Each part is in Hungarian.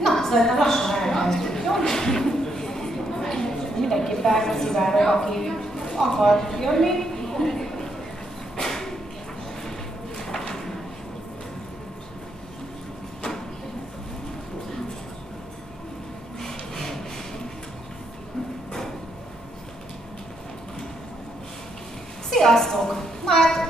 Na, szerintem lassan elkezdjük, jó? Mindenki belkaszivárog, aki akar jönni. Sziasztok! Na hát,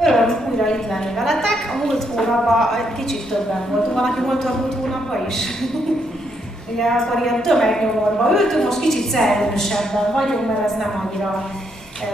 öröm újra itt lenni veletek. A múlt hónapban egy voltunk. Valaki volt a múlt hónapban is? Ugye akkor ilyen tömegnyomorban ültünk, most kicsit szerelmesebben vagyunk, mert ez nem annyira e,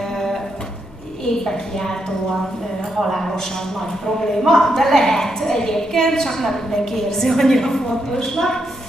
évbe kiáltóan e, halálosan nagy probléma, de lehet egyébként, csak nem mindenki érzi annyira fontosnak.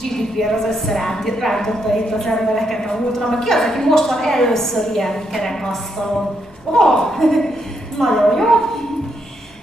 GDPR az összerántotta itt az embereket a múltra, ki az, aki most van először ilyen kerekasztalon? Oh, nagyon jó.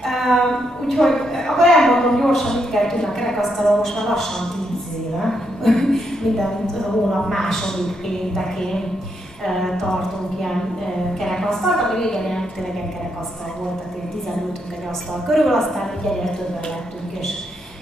Uh, úgyhogy akkor elmondom gyorsan, tudni a kerekasztalon, most már lassan 10 éve. Minden hónap második péntekén uh, tartunk ilyen uh, kerekasztalt, ami régen ilyen tényleg ilyen kerekasztal volt, tehát én 15 egy asztal körül, aztán így egyre többen lettünk, és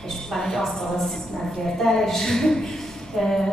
és már egy asztal az nem fért el, és,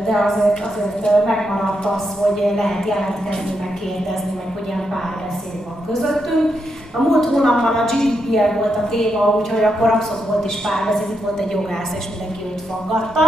de azért, azért megmaradt az, hogy lehet jelentkezni, meg kérdezni, meg hogy ilyen párbeszéd van közöttünk. A múlt hónapban a GDPR volt a téma, úgyhogy akkor abszolút volt is párbeszéd, itt volt egy jogász, és mindenki őt faggatta,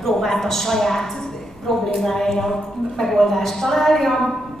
próbálta saját problémáira megoldást találni.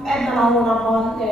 Ebben a hónapban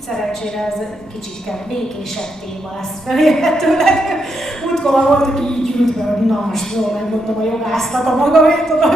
szerencsére ez kicsit békésebb téma lesz felérhetőleg. Múltkor volt, aki így ült, hogy na most jól megmondtam a jogásznak a magamét, a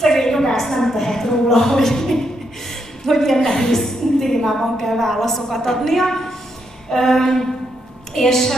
szegény jogász nem tehet róla, hogy, hogy ilyen nehéz témában kell válaszokat adnia. És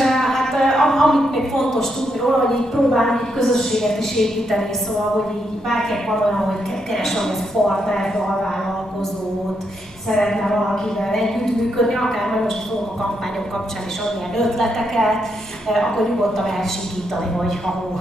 amit még fontos tudni róla, hogy így próbálunk egy közösséget is építeni, szóval, hogy így bárkinek van olyan, hogy keres ez partnert, vállalkozót, szeretne valakivel együttműködni, akár majd most fogok a kampányok kapcsán is adni ilyen ötleteket, akkor nyugodtan lehet sikítani, hogy ha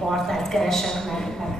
partnert keresek, meg, meg,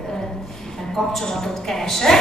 meg kapcsolatot keresek.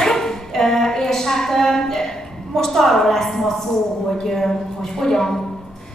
És hát most arról lesz ma szó, hogy, hogy hogyan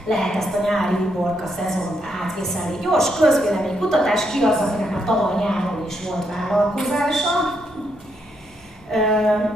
lehet ezt a nyári uborka szezont átvészelni. Gyors közvéleménykutatás, ki az, akinek már tavaly nyáron is volt vállalkozása,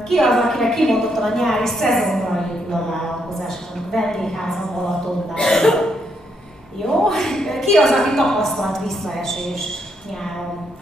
ki az, akinek kimondottan a nyári szezonra épül a vállalkozás, mondjuk vendégházan, Balatonnál. Jó? Ki az, aki tapasztalt visszaesést nyáron,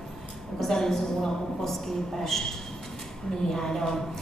az előző hónapokhoz képest néhányan?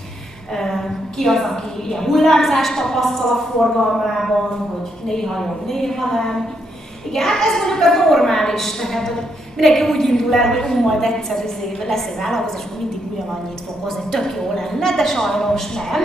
Ki az, aki ilyen hullámzást tapasztal a forgalmában, hogy néha jobb, néha nem. Igen, hát ez mondjuk a normális, tehát hogy mindenki úgy indul el, hogy úgy majd egyszer izé lesz egy vállalkozás, akkor mindig ugyanannyit fog hozni, tök jó lenne, de sajnos nem.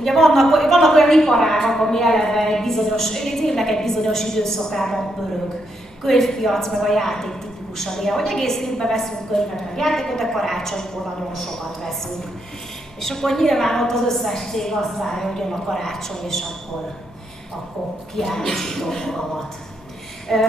Ugye vannak, vannak olyan iparágak, ami eleve egy bizonyos, egy évnek egy bizonyos időszakában pörög. Könyvpiac, meg a játék ilyen, hogy egész évben veszünk könyvet, meg játékot, de karácsonykor nagyon sokat veszünk. És akkor nyilván ott az összes cég azt várja, hogy jön a karácsony, és akkor, akkor kiállítsítom magamat.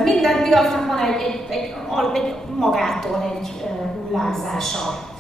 Minden piacnak van egy, egy, egy, egy magától egy hullámzása.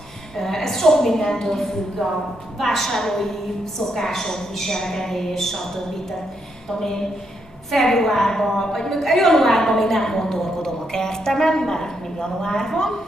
Ez sok mindentől függ, a vásárlói szokások, viselkedés, stb. Tehát, én februárban, vagy januárban még nem gondolkodom a kertemen, mert még január van,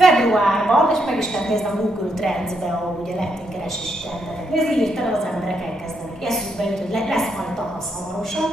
Februárban, és meg is kell nézni a Google Trends-be, ahol ugye lehet egy keresési trendeket nézni, hirtelen az emberek elkezdenek. Eszükbe jut, hogy lesz majd tavasz hamarosan,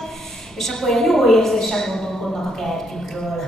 és akkor ilyen jó érzésen gondolkodnak a kertjükről.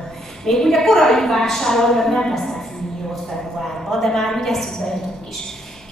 Még ugye korai vásárolók nem lesznek fűnyírót februárban, de már ugye eszükbe jut egy kis,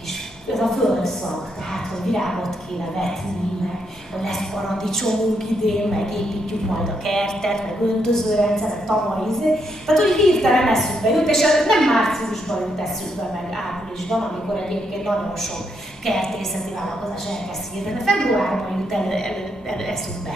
kis ez a földszag, tehát hogy virágot kéne vetni, meg hogy lesz paradicsomunk idén, meg építjük majd a kertet, meg öntözőrendszer, meg tavaly izé. Tehát, hogy hirtelen eszünkbe jut, és ez nem márciusban jut eszünkbe, meg áprilisban, amikor egyébként nagyon sok kertészeti vállalkozás elkezd hirdetni, februárban jut elő, elő, elő eszünkbe.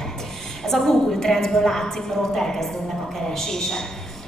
Ez a Google Trendsből látszik, mert ott elkezdődnek a keresések.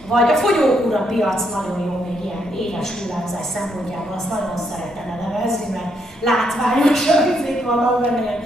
Vagy a fogyókúra piac nagyon jó még ilyen éves hullámzás szempontjából, azt nagyon szeretem elemezni, mert látványosan izék vannak benne,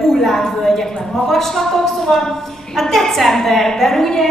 hullámvölgyek, meg magaslatok, szóval hát decemberben ugye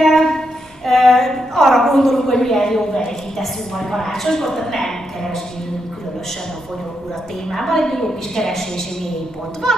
arra gondolunk, hogy milyen jó verét teszünk majd karácsonykor, tehát nem keresgélünk különösen a fogyókúra témával, egy jó kis keresési mélypont van.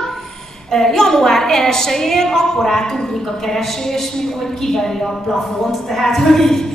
Január 1-én akkor átugrik a keresés, mikor kiveri a plafont, tehát hogy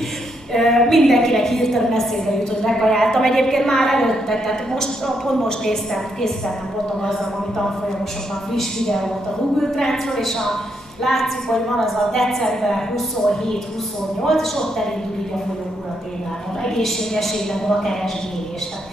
mindenkinek hirtelen eszébe jut, hogy megajánltam. Egyébként már előtte, tehát most, pont most néztem, készítettem pont a ami tanfolyamosokban friss videót a Google Trendsről, és a, látszik, hogy van az a december 27-28, és ott elindul így a fogyókúra témában, egészséges életben a keresgélés. Tehát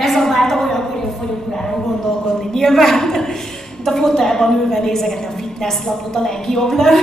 bezabáltam olyan, hogy a fogyókúráról gondolkodni nyilván, de a fotelban ülve nézegetem a fitness lapot a legjobb, nem?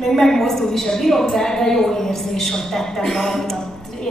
Még megmozdul is a bírók, de, de jó érzés, hogy tettem valamit a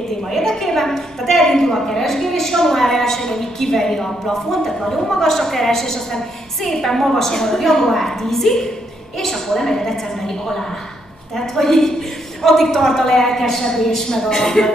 téma érdekében. Tehát elindul a keresgélés, január 1 így kiveri a plafont, tehát nagyon magas a keresés, aztán szépen magasan van január 10-ig, és akkor lemegy a decemberi alá. Tehát, hogy így addig tart a lelkesedés, meg, a,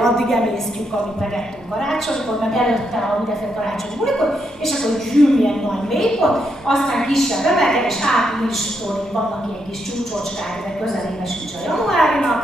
addig emésztjük, amit megettünk karácsonykor, meg előtte a mindenféle karácsonyi bulikor, és akkor hűl ilyen nagy mélypont, aztán kisebb emelkedés, áprilistól vannak ilyen kis csúcsocskák, de közelébe sincs a januárinak,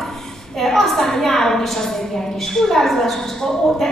e, aztán nyáron is azért ilyen kis hullázás, és akkor de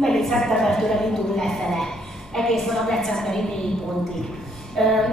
megint szeptembertől indul lefele, egészen a decemberi mélypontig.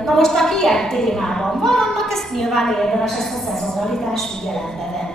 Na most, aki ilyen témában van, annak ezt nyilván érdemes ezt a szezonalitást figyelembe venni.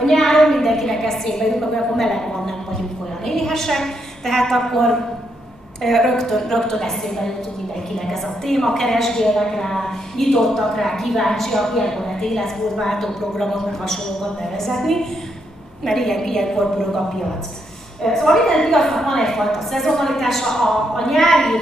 A nyáron mindenkinek eszébe jut, hogy akkor meleg van, nem vagyunk olyan éhesek, tehát akkor rögtön, rögtön eszébe jut mindenkinek ez a téma, keresgélnek rá, nyitottak rá, kíváncsiak, ilyenkor lehet életmódváltó programot, meg hasonlókat bevezetni, mert ilyen, ilyenkor pörög a piac. Szóval minden piacnak van egyfajta szezonalitása, a, a nyári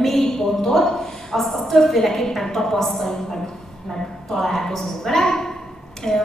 mélypontot azt, azt többféleképpen tapasztaljuk, meg, meg találkozunk vele.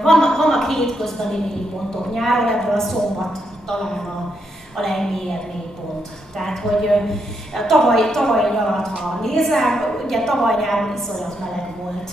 Vannak, vannak hétközbeni mélypontok nyáron, ebből a szombat talán a, a legmélyebb mélypont. Tehát, hogy tavaly, tavaly nyarat, ha nézem, ugye tavaly nyáron iszonyat meleg volt,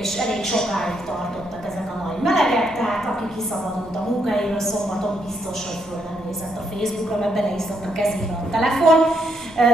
és elég sokáig tartottak ezek a nagy melegek, tehát aki kiszabadult a munkáiról szombaton, biztos, hogy föl nem nézett a Facebookra, mert beleisztott a kezébe a telefon.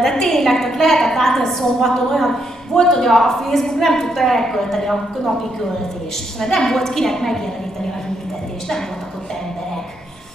De tényleg, tehát lehetett látni szombaton olyan, volt, hogy a Facebook nem tudta elkölteni a napi költést, mert nem volt kinek megjeleníteni a hirdetést, nem voltak ott emberek.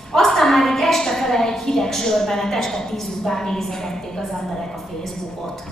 Aztán már egy este fele egy hideg sörben, este tíz után nézegették az emberek a Facebookot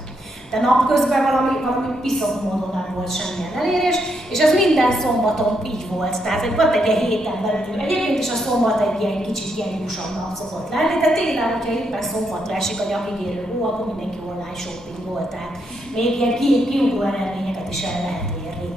de napközben valami, valami piszok módon nem volt semmilyen elérés, és ez minden szombaton így volt. Tehát egy, volt egy ilyen héten belül, egyébként is a szombat egy ilyen kicsit gyengúsabb nap szokott lenni, de tényleg, hogyha éppen szombatra esik a nyakigérő hó, akkor mindenki online shopping volt, tehát még ilyen kiugró eredményeket is el lehet érni.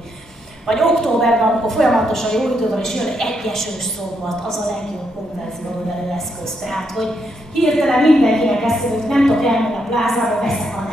Vagy októberben, amikor folyamatosan jó idő van, és jön egy esős szombat, az a legjobb konverziónövelő eszköz. Tehát, hogy hirtelen mindenkinek eszébe, hogy nem tudok elmenni a plázába, veszek a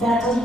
tehát, hogy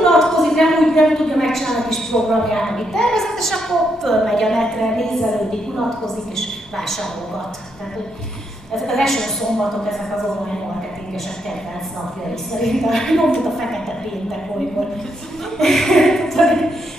unatkozik, nem úgy nem tudja megcsinálni a kis programját, amit tervezett, és akkor fölmegy a netre, nézelődik, unatkozik és vásárolgat. Tehát, hogy ezek az eső szombatok, ezek az online marketingesek kedvenc napjai szerintem. Jó, mint a fekete péntek olykor.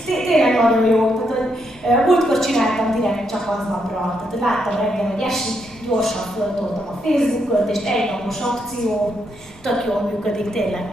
Tényleg nagyon jó. Tehát, hogy múltkor csináltam direkt csak aznapra. Tehát, hogy láttam reggel, hogy esik, gyorsan föltoltam a Facebook és egy napos akció, tök jól működik tényleg.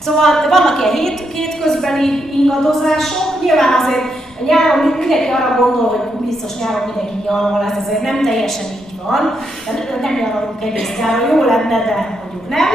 Szóval vannak ilyen hét, hétközbeni ingadozások, nyilván azért nyáron mindenki arra gondol, hogy biztos nyáron mindenki nyaral, ez azért nem teljesen így van, nem nyaralunk egész nyáron, jó lenne, de mondjuk nem.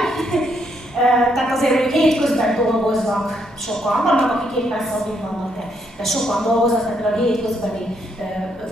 Tehát azért, hogy hétközben dolgoznak sokan, vannak, akik éppen szabin vannak, de, de sokan dolgoznak, tehát a hétközbeni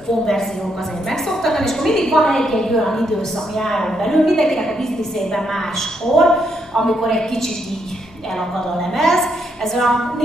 konverziók azért megszoktak, és akkor mindig van egy-egy olyan időszak nyáron belül, mindenkinek a bizniszében máskor, amikor egy kicsit így elakad a lemez. Ez olyan 4-6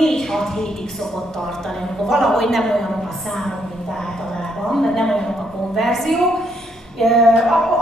hétig szokott tartani, amikor valahogy nem olyanok a számok, mint általában, mert nem olyanok a konverziók,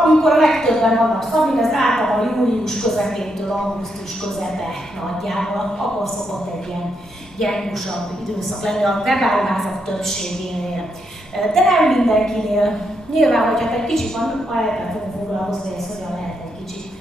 amikor a legtöbben vannak szabin, ez általában július közepétől augusztus közepe nagyjából, akkor szokott egy ilyen gyengúsabb időszak lenni a webáruházak többségénél. De nem mindenkinél. Nyilván, hogyha egy kicsit van, ebben fogunk foglalkozni, hogy ezt hogyan lehet egy kicsit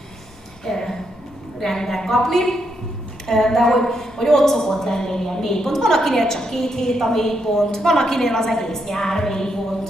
rendben kapni. De hogy, hogy ott szokott lenni ilyen mélypont. Van, akinél csak két hét a mélypont, van, akinél az egész nyár mélypont.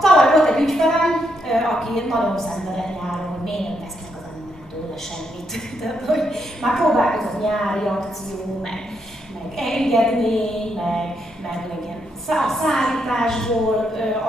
Tavaly volt egy ügyfelem, aki nagyon szenvedett nyáron, hogy miért nem vesznek az animál tőle semmit. Tehát, hogy már próbálkozott nyári akció, meg, meg engedmény, meg, meg a szállításból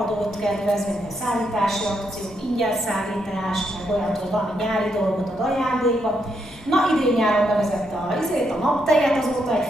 adott kedvezmény, a szállítási akciók, ingyen szállítás, meg olyan, hogy valami nyári dolgot ad ajándékba. Na, idén nyáron bevezette a, izét, a naptejet, azóta egy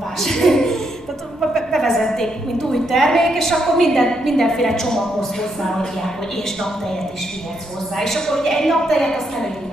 más. Tehát bevezették, mint új termék, és akkor minden, mindenféle csomaghoz hozzáadják, hogy és naptejet is vihetsz hozzá. És akkor ugye egy naptejet azt nem egy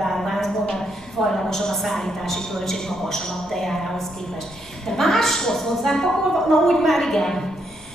webáruházból, mert fajlagosan a szállítási költség magas a naptejárához képest. De máshoz hozzápakolva, na úgy már igen.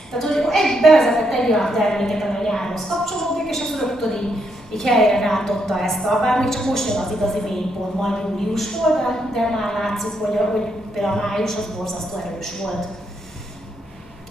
Tehát, hogy egy bevezetett egy olyan terméket, ami a nyárhoz kapcsolódik, és az rögtön így, így helyre rántotta ezt a, bár csak most jön az igazi mélypont, majd júliustól, de, de már látszik, hogy, hogy például a május az borzasztó erős volt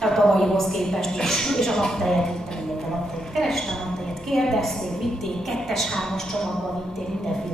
a tavalyihoz képest is, és a naptejet vittem, a naptejet kerestem, a naptejet kérdezték, vitték, kettes-hármas csomagban vitték, mindenfélét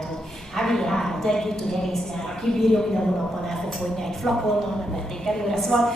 kitalált, hogy hát mi hármat együtt, hogy egész nyára kibírjuk, minden hónapban el fog fogyni egy flakonnal, nem vették előre, szóval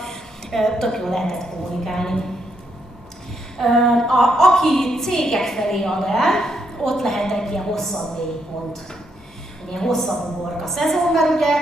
tök jól lehetett kommunikálni. A, aki cégek felé ad el, ott lehet egy ilyen hosszabb mélypont, egy ilyen hosszabb uborka szezon, mert ugye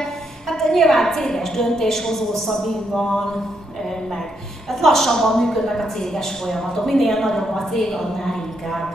hát nyilván céges döntéshozó szabin van, meg hát lassabban működnek a céges folyamatok, minél nagyobb a cég, annál inkább.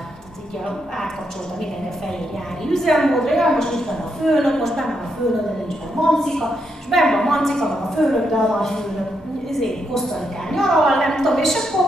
Így átkapcsolta mindenki a fején nyári üzemmódra, ja, most nincs benne a főnök, most benne van a főnök, de nincs benne mancika, és benne van mancika, meg a főnök, de a nagy főnök, ezért Kosztarikán nyaral, nem tudom, és akkor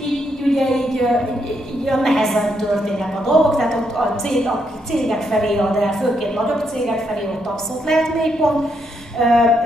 így, ugye így, így, így így nehezen történnek a dolgok, tehát ott a cég, a cégek felé ad el, főként nagyobb cégek felé ott abszolút lehet mélypont,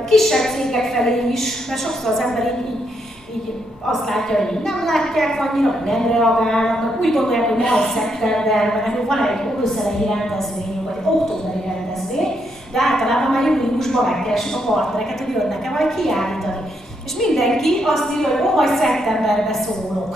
kisebb cégek felé is, mert sokszor az ember így, így, így azt látja, hogy nem látják annyira, nem reagálnak, úgy gondolják, hogy majd szeptemberben, van egy őszelei rendezvény, vagy októberi rendezvény, de általában már júliusban megkeresik a partnereket, hogy jönnek-e majd kiállítani. És mindenki azt írja, hogy ó, majd szeptemberben szólok.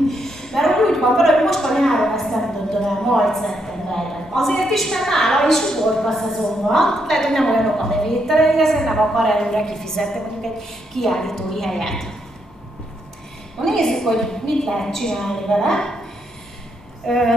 Mert úgy van, hogy most a nyáron ezt nem döntöm el, majd szeptemberben. Azért is, mert nála is uborka szezon van, lehet, hogy nem olyanok a bevételei, ezért nem akar előre kifizetni mondjuk egy kiállítói helyet. Nézzük, hogy mit lehet csinálni vele. Ö,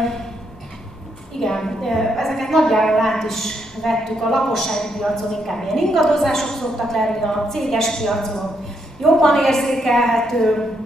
igen, ezeket nagyjából át is vettük a lakossági piacon, inkább ilyen ingadozások szoktak lenni, a céges piacon jobban érzékelhető,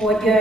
hogy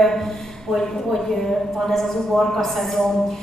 hogy, hogy van ez az uborka szezon.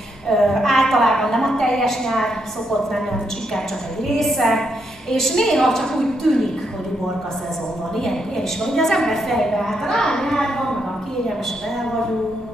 Általában nem a teljes nyár szokott lenni, hanem inkább csak egy része, és néha csak úgy tűnik, hogy uborka szezon van. Ilyen, ilyen is van. Ugye az ember fejbe általában nyár van, kényelmesen el vagyunk,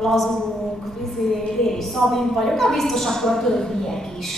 lazulunk, vizé, én is szabin vagyok, a biztos akkor a többiek is.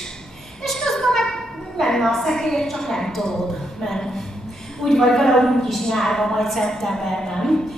És közben meg menne a szekér, csak nem tolod, mert úgy vagy vele, úgy is nyár van, majd szeptemberben.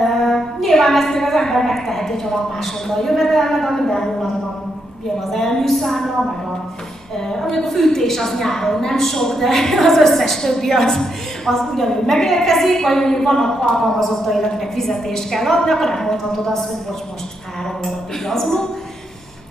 Uh, nyilván ezt még az ember megteheti, hogyha van máshonnan jövedelme, de minden hónapban jön az elműszámla, meg a, uh, mondjuk a fűtés az nyáron nem sok, de az összes többi az, az ugyanúgy megérkezik, vagy mondjuk vannak alkalmazottai, akinek fizetést kell adni, akkor nem mondhatod azt, hogy most, most három hónapig lazulunk.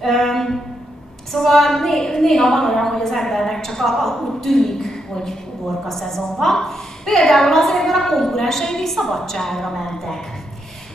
Uh, Szóval né, néha van olyan, hogy az embernek csak a, a, úgy tűnik, hogy uborka szezon van. Például azért, mert a konkurensei szabadságra mentek.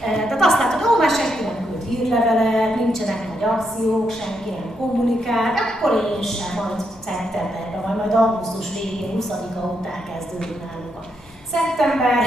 Tehát azt látod, hogy már senki nem küld hírlevelet, nincsenek nagy akciók, senki nem kommunikál, akkor én sem, majd szeptemberben, vagy majd augusztus végén, 20-a után kezdődik nálunk a szeptember,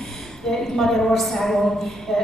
itt Magyarországon,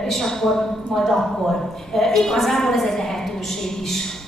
és akkor majd akkor. Igazából ez egy lehetőség is.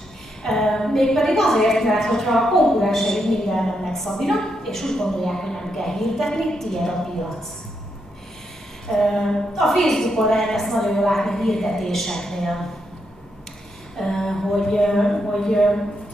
Mégpedig azért, mert hogyha a konkurenseid minden mennek szabira, és úgy gondolják, hogy nem kell hirdetni, tiéd a piac. A Facebookon lehet ezt nagyon jól látni hirdetéseknél, hogy, hogy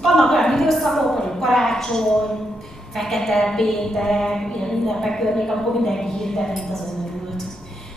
vannak olyan időszakok, hogy karácsony, fekete péntek, ilyen ünnepek környék, amikor mindenki hirdet, mint az őrült.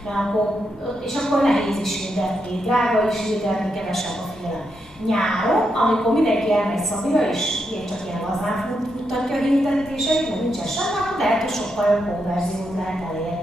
Mert akkor, és akkor nehéz is hirdetni, drága is hirdetni, kevesebb a félelem. Nyáron, amikor mindenki elmegy Szabira, és ilyen csak ilyen lazán mutatja a hirdetéseit, mert nincsen semmi, akkor lehet, hogy sokkal jobb konverziót lehet elérni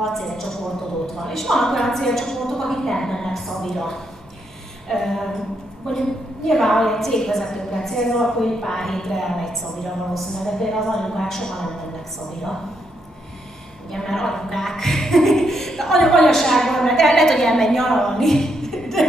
a célcsoportod ott van. És vannak olyan célcsoportok, akik nem mennek Szabira. Mondjuk nyilván, hogy egy cégvezetőkre célzol, akkor egy pár hétre elmegy Szabira valószínűleg, de például az anyukák soha nem mennek Szabira. Ugye, mert anyukák. de anya, anyaságban, mert el, lehet, hogy elmegy nyaralni, de,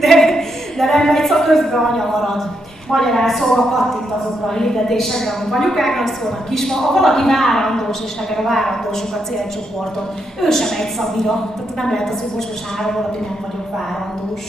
de, de nem megy, szóval közben anya marad. Magyarán szóval kattint azokra a hirdetésekre, amik anyukáknak szólnak, kisma, ha valaki várandós, és neked a várandósok a célcsoporton, ő sem egy szabira. Tehát nem lehet az, hogy most most három valami nem vagyok várandós.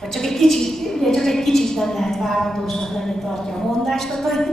Vagy csak egy kicsit, ugye csak egy kicsit nem lehet várandósnak lenni, tartja a mondást, tehát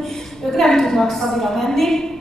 ők nem tudnak szabira menni,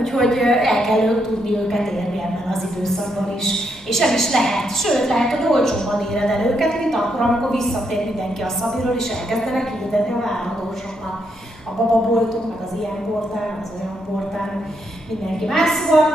Úgyhogy el kell tudni őket érni ebben az időszakban is. És ez is lehet, sőt lehet, hogy olcsóban éred el őket, mint akkor, amikor visszatér mindenki a szabiról, és elkezdenek hirdetni a várandósoknak. A bababoltok, meg az ilyen portál, az olyan portál, mindenki más. Szóval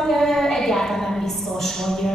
egyáltalán nem biztos, hogy,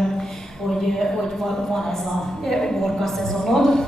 hogy, hogy van, van ez a uborka szezonod.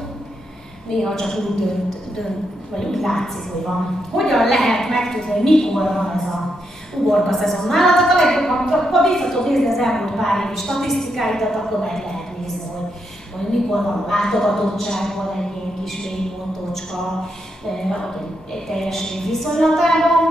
Néha csak úgy dönt, dönt, vagy úgy látszik, hogy van. Hogyan lehet megtudni, hogy mikor van ez a uborka szezon nálatok. A legjobb, ha vissza nézni az elmúlt pár évi statisztikáidat, akkor meg lehet nézni, hogy, hogy mikor van a látogatottság, van egy ilyen kis fénypontócska eh, egy teljes év viszonylatában,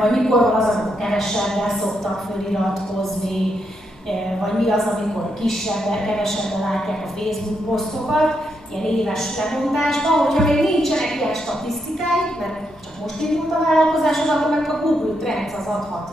vagy mikor van az, amikor kevesebbel szoktak föliratkozni, eh, vagy mi az, amikor kisebben, kevesebben látják a Facebook posztokat, ilyen éves lebontásban, hogyha még nincsenek ilyen statisztikáik, mert csak most indult a vállalkozásod, akkor meg a Google Trends az adhat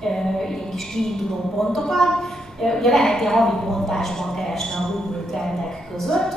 ilyen kis kiinduló pontokat. Ugye lehet ilyen havi bontásban keresni a Google trendek között,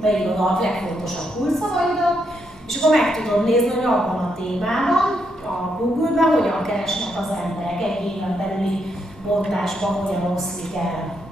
beírod a legfontosabb kulcsszavaidat, és akkor meg tudod nézni, hogy abban a témában, a Google-ben hogyan keresnek az emberek egy éven belüli bontásban, hogyan oszlik el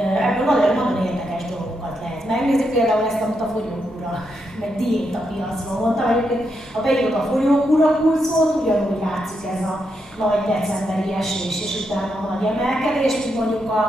Ebből nagyon, nagyon érdekes dolgokat lehet megnézni, például ezt, amit a fogyókúra, meg piacról mondtam, hogy ha beírod a fogyókúra kulcot, ugyanúgy látszik ez a nagy decemberi esés, és utána a nagy emelkedés, mint mondjuk a,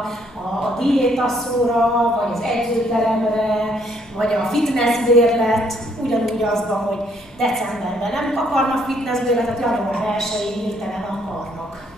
a, a diétaszóra, vagy az edzőteremre, vagy a fitnessbérlet, ugyanúgy azban, hogy decemberben nem akarnak fitnessbérletet, január 1-én hirtelen akarnak.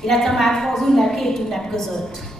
Illetve már az ünnep, két ünnep között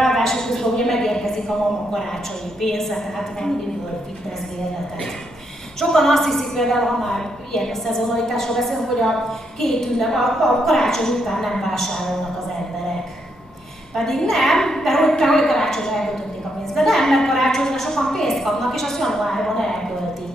Ráadásul közben ugye megérkezik a mama karácsonyi pénze, tehát nem miből fitness bérletet. Sokan azt hiszik például, ha már ilyen a szezonalitásról beszélünk, hogy a két ünnep, a, a karácsony után nem vásárolnak az emberek. Pedig nem, de hogy, de hogy karácsonyra elköltötték a pénzt. De nem, mert karácsonyra sokan pénzt kapnak, és azt januárban elköltik.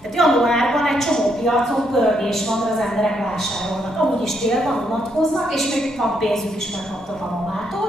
Tehát januárban egy csomó piacon pörgés van, az emberek vásárolnak. Amúgy is tél van, unatkoznak, és még van pénzük is megkaptak a mamától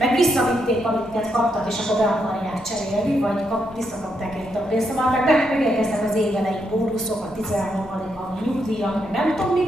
meg visszavitték, amiket kaptak, és akkor be akarják cserélni, vagy kap, visszakapták érte a pénzt, szóval meg, meg megérkeztek az évelei bónuszok, a 13 a nyugdíjak, meg nem tudom mi,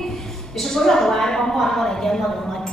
és akkor januárban van, van egy ilyen nagyon nagy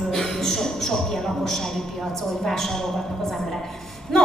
sok, sok ilyen lakossági piac, hogy vásárolgatnak az emberek. No,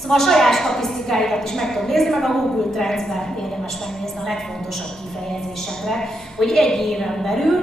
Szóval a saját statisztikáikat is meg tudod nézni, meg a Google Trends-ben érdemes megnézni a legfontosabb kifejezésekre, hogy egy éven belül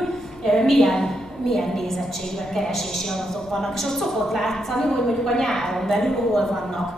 milyen milyen nézettségben keresési adatok vannak. És ott szokott látszani, hogy mondjuk a nyáron belül hol vannak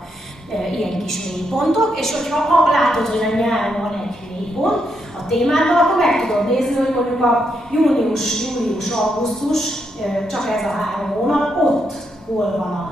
e, ilyen kis mélypontok, és hogyha ha látod, hogy a nyáron van egy mélypont a témában, akkor meg tudod nézni, hogy mondjuk a június, július, augusztus, e, csak ez a három hónap, ott hol van a,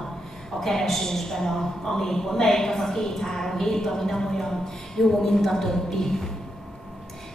a keresésben a, a mélypont, melyik az a két-három hét, ami nem olyan jó, mint a többi.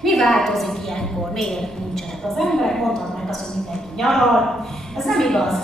Mi változik ilyenkor? Miért nincsenek az emberek? Mondhatnánk azt, hogy mindenki nyaral. Ez nem igaz.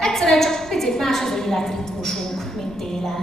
Egyszerűen csak picit más az életritmusunk, mint télen.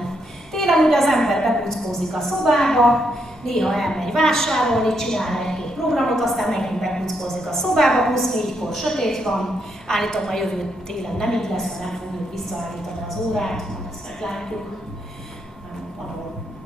Télen ugye az ember bekuckózik a szobába, néha elmegy vásárolni, csinál egy-két programot, aztán megint bekuckózik a szobába, 24-kor sötét van, állítom a jövő télen nem így lesz, nem fogjuk visszaállítani az órát, ezt meglátjuk,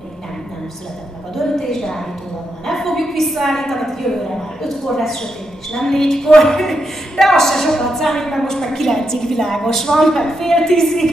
még nem, nem született meg a döntés, de állítólag már nem fogjuk visszaállítani, tehát jövőre már 5-kor lesz sötét, és nem 4-kor, de az se sokat számít, mert most már 9-ig világos van, meg fél tízig,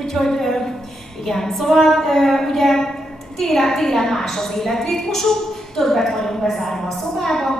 úgyhogy igen, szóval ugye télen, télen más az életritmusuk, többet vagyunk bezárva a szobába,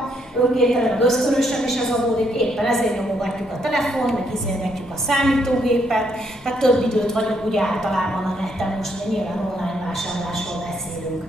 önkéntelen, meg ösztönösen is ez adódik, éppen ezért nyomogatjuk a telefon, meg izélgetjük a számítógépet, tehát több időt vagyunk úgy általában a neten, most nyilván online vásárlásról beszélünk.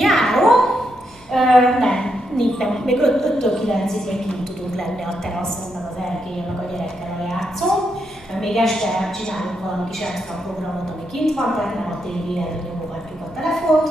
Nyáron nem, nincs, nem, még 5-től 9-ig még kint tudunk lenni a teraszon, meg az erkélyen, meg a gyerekkel a játszón. Még este csinálunk valami kis extra programot, ami kint van, tehát nem a tévé előtt nyomogatjuk a telefont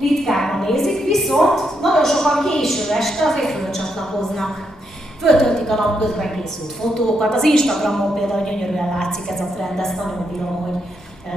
ritkában nézik, viszont nagyon sokan késő este azért fölcsatlakoznak. Föltöltik a napközben készült fotókat, az Instagramon például gyönyörűen látszik ez a trend, ezt nagyon bírom, hogy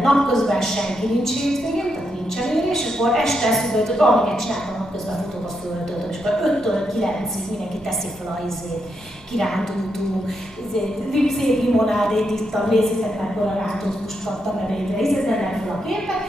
napközben senki nincs hétvégén, tehát nincsen érés, akkor este eszübe hogy valamiket csináltam napközben futóba föltöltöm, és akkor 5-től 9-ig mindenki teszi fel a izét, kirántultunk, izét, szép limonádét ittam, nézzétek meg, akkor a rátózkust kaptam ebédre, izét, fel a képet,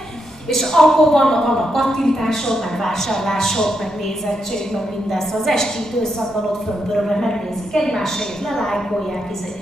és akkor vannak, vannak kattintások, meg vásárlások, meg nézettség, meg minden. Szóval az esti időszakban ott fönnpörögnek, megnézik egymásért, lelájkolják, izé.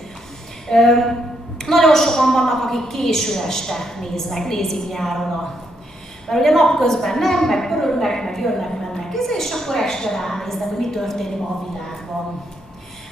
Nagyon sokan vannak, akik késő este néznek, nézik nyáron a mert ugye napközben nem, meg pörögnek, meg jönnek, mennek, és akkor este ránéznek, hogy mi történik ma a világban.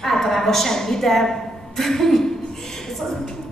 Általában semmi, de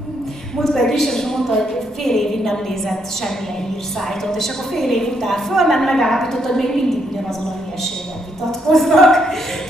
Múltkor egy is mondta, hogy fél évig nem nézett semmilyen hírszájtot, és akkor fél év után fölment, megállapította, hogy még mindig ugyanazon a hülyeségen vitatkoznak.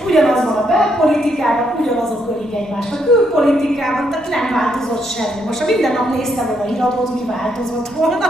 Ugyanaz van a belpolitikában, ugyanazok ölik egymást a külpolitikában, tehát nem változott semmi. Most ha minden nap néztem volna a híradót, mi változott volna?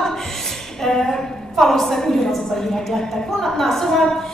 Valószínűleg ugyanazok a hírek lettek volna. Na, szóval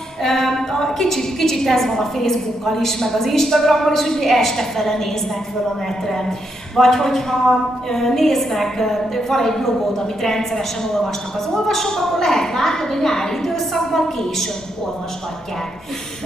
kicsit, kicsit ez van a Facebookkal is, meg az Instagramon is, hogy este fele néznek föl a netre. Vagy hogyha néznek, van egy blogod, amit rendszeresen olvasnak az olvasók, akkor lehet látni, hogy a nyári időszakban később olvasgatják.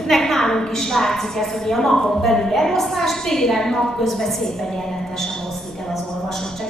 Meg nálunk is látszik ez, hogy a napon belül eloszlás, télen napközben szépen jelentesen oszlik el az olvasottság.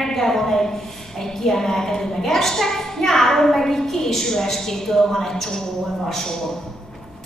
Reggel van egy egy kiemelkedő meg este, nyáron meg így késő estétől van egy csomó olvasó.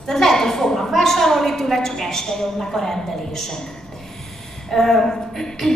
Tehát lehet, hogy fognak vásárolni tőle, csak este jönnek a rendelések. Ö,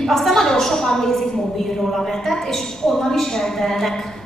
aztán nagyon sokan nézik mobilról a netet, és onnan is rendelnek.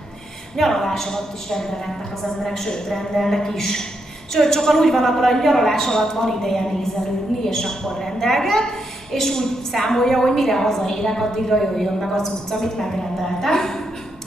Nyaralás alatt is rendelnek az emberek, sőt rendelnek is. Sőt, sokan úgy van, akkor a nyaralás alatt van ideje nézelődni, és akkor rendelget, és úgy számolja, hogy mire hazaérek, addigra jöjjön meg az utca, amit megrendeltem.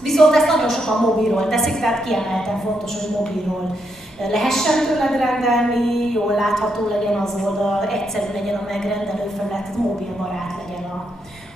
Viszont ezt nagyon sokan mobilról teszik, tehát kiemelten fontos, hogy mobilról lehessen tőled rendelni, jól látható legyen az oldal, egyszerű legyen a megrendelő felület, tehát mobilbarát legyen a,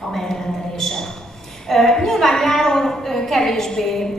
a megrendelése. Nyilván nyáron kevésbé,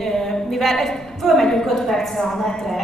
mivel fölmegyünk 5 percre a netre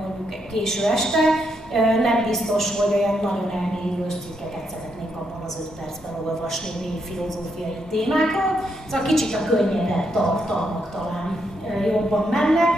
mondjuk késő este, nem biztos, hogy olyan nagyon elmélyülős cikkeket az 5 percben olvasni mély filozófiai témákról. Szóval kicsit a könnyedebb tartalmak talán jobban mennek.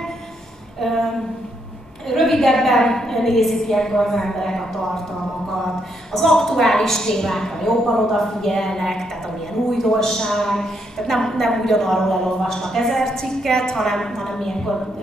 Rövidebben nézik ilyenkor az emberek a tartalmakat, az aktuális témákra jobban odafigyelnek, tehát amilyen újdonság, tehát nem, nem ugyanarról elolvasnak ezer cikket, hanem, hanem ilyenkor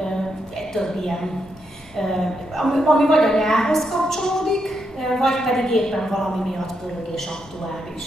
több ilyen ami, ami vagy a nyárhoz kapcsolódik, vagy pedig éppen valami miatt pörög és aktuális.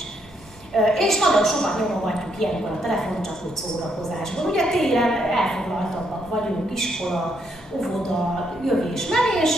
És nagyon sokat nyomogatjuk ilyenkor a telefon csak úgy szórakozásban. Ugye télen elfoglaltabbak vagyunk, iskola, óvoda, jövés, menés,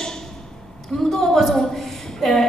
dolgozunk,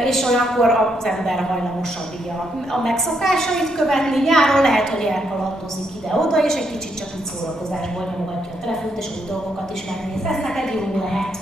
és olyankor az ember hajlamosabb a, a megszokásait követni. Nyáron lehet, hogy elkalandozik ide-oda, és egy kicsit csak úgy szórakozásból nyomogatja a telefont, és új dolgokat is megnéz. Ez neked jó lehet.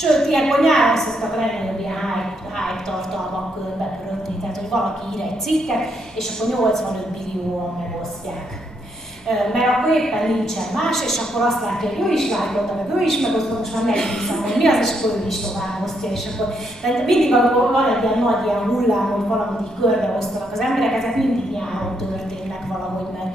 Sőt, ilyenkor nyáron szoktak a legnagyobb ilyen hype, hype tartalmak körbe pörögni, tehát hogy valaki ír egy cikket, és akkor 85 millióan megosztják. Mert akkor éppen nincsen más, és akkor azt látja, hogy ő is lájkolta, meg ő is megosztja, most már meghiszem, hogy mi az, és akkor ő is tovább osztja, és akkor tehát mindig, amikor van egy ilyen nagy ilyen hullám, hogy valamit így körbeosztanak az emberek, ezek mindig nyáron történnek valahogy, mert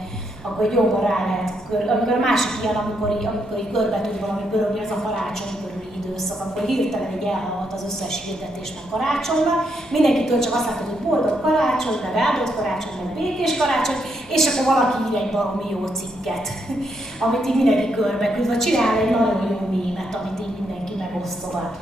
akkor jobban rá lehet, amikor másik ilyen, amikor így, amikor így körbe tud valami pörögni, az a karácsony körüli időszak, akkor hirtelen egy elhaladt az összes hirdetés meg karácsonyra. Mindenkitől csak azt látod, hogy boldog karácsony, meg áldott karácsony, meg békés karácsony, és akkor valaki ír egy baromi jó cikket, amit így mindenki körbe küld, vagy csinál egy nagyon jó mémet, amit így mindenki megosztogat.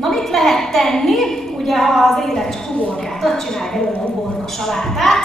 Na mit lehet tenni? Ugye ha az élet csak ugorkát ad, csinálj belőle ugorka salátát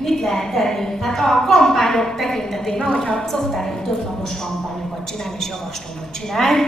mit lehet tenni? Hát a kampányok tekintetében, hogyha szoktál egy többlapos kampányokat csinálni, és javaslom, hogy csinálj,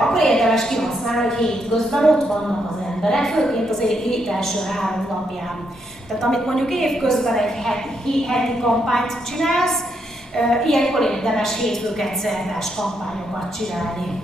akkor érdemes kihasználni, hogy hétközben ott vannak az emberek, főként az év első három napján. Tehát amit mondjuk évközben egy heti, heti kampányt csinálsz, ilyenkor érdemes hétfőket szerdás kampányokat csinálni.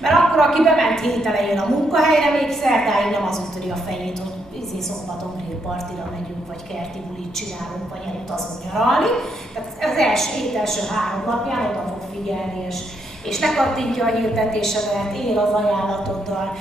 Mert akkor, aki bement hét elején a munkahelyre, még szerdáig nem az ütöri a fejét, hogy izé szombaton grillpartira megyünk, vagy kerti csinálunk, vagy elutazunk nyaralni. Tehát az első, hét első három napján oda fog figyelni, és, és lekattintja a hirdetésedet, él az ajánlatoddal.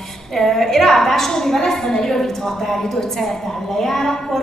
Ráadásul, mivel ezt egy rövid határidő, hogy szerdán lejár, akkor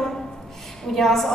ugye az,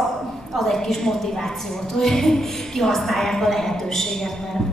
az egy kis motivációt, hogy kihasználják a lehetőséget, mert,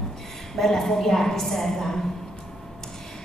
mert le fog járni szerdán.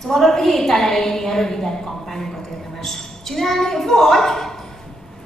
Szóval a hét elején ilyen rövidebb kampányokat érdemes csinálni, vagy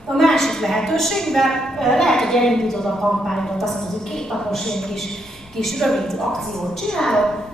a másik lehetőség, mert lehet, hogy elindítod a kampányodat, azt mondod, hogy két napos ilyen kis, kis rövid akciót csinálok,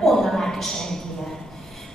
a márka senkivel.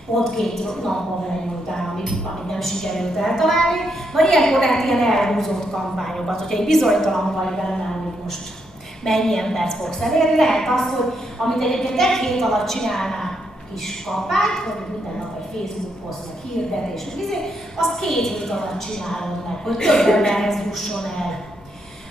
Pont két napban után, amit, amit nem sikerült eltalálni. Vagy ilyenkor lehet ilyen elhúzott kampányokat, hogyha egy bizonytalan vagy benne, hogy most mennyi embert fogsz elérni, lehet az, hogy amit egyébként egy hét alatt csinálnál, kis kampányt, hogy minden nap egy Facebook poszt, meg hirdetés, meg izé, azt két hét alatt csinálod meg, hogy több emberhez jusson el.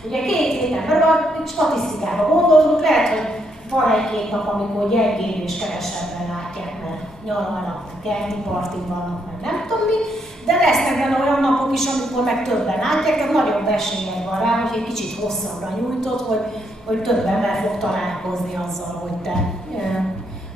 Ugye két héten belül a statisztikába gondolunk, lehet, hogy van egy-két nap, amikor gyengébb és kevesebben látják, mert nyaralnak, kerti partin vannak, meg nem tudom mi, de lesznek benne olyan napok is, amikor meg többen látják, tehát nagyobb esélyed van rá, hogy egy kicsit hosszabbra nyújtod, hogy, hogy több ember fog találkozni azzal, hogy te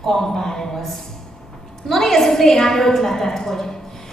kampányoz. Na nézzük néhány ötletet, hogy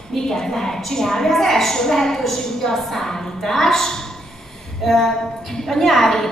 miket lehet csinálni. Az első lehetőség ugye a szállítás. A nyári,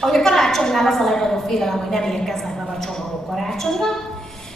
ahogy a karácsonynál az a legnagyobb félelem, hogy nem érkeznek meg a csomagok karácsonyra.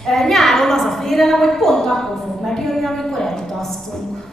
Nyáron az a félelem, hogy pont akkor fog megjönni, amikor elutaztunk.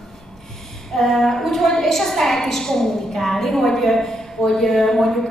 Úgyhogy, és ezt lehet is kommunikálni, hogy, hogy mondjuk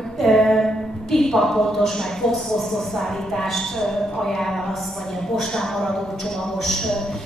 pikpapontos, meg foszfoszos szállítást ajánlasz, vagy ilyen postán maradó csomagos,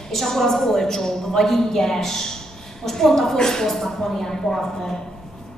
és akkor az olcsóbb, vagy ingyenes. Most pont a foszfosznak van ilyen partner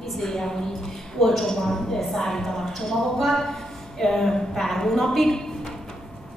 izéje, hogy így olcsóban szállítanak csomagokat pár hónapig,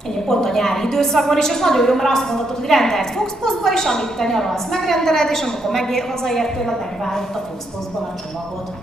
egy pont a nyári időszakban, és ez nagyon jó, mert azt mondhatod, hogy rendelt Foxpostba, és amit te nyaralsz, megrendeled, és amikor megér, hazaértél, megvárott a Foxpostban a csomagod.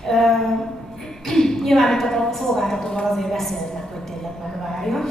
Nyilván itt a szolgáltatóval azért beszélnek, hogy tényleg megvárja.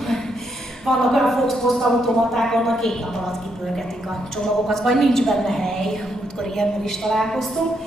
Vannak olyan Foxpost automaták, annak két nap alatt kipörgetik a csomagokat, vagy nincs benne hely, amikor ilyennel is találkoztunk.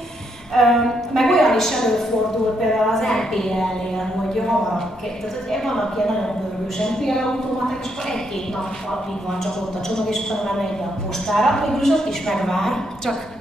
Meg olyan is előfordul például az NPL-nél, hogy hamarabb, tehát vannak ilyen nagyon pörgős NPL automaták, és akkor egy-két napig van csak ott a csomag, és utána már megy a postára, mégis ott is megvár, csak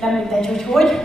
nem mindegy, hogy hogy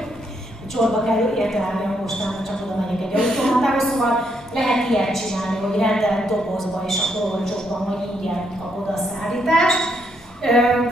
csorba kell értelmi a postának, csak oda megyek egy automatához, szóval lehet ilyet csinálni, hogy rendelt dobozba és a olcsóbban vagy ingyen kapod a szállítást.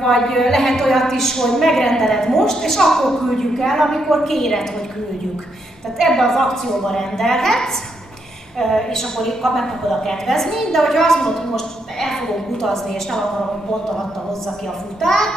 Vagy lehet olyat is, hogy megrendeled most, és akkor küldjük el, amikor kéred, hogy küldjük. Tehát ebbe az akcióba rendelhetsz, és akkor megkapod a kedvezményt, de hogyha azt mondod, hogy most el fogok utazni, és nem akarom, hogy pont alatta hozza ki a futár,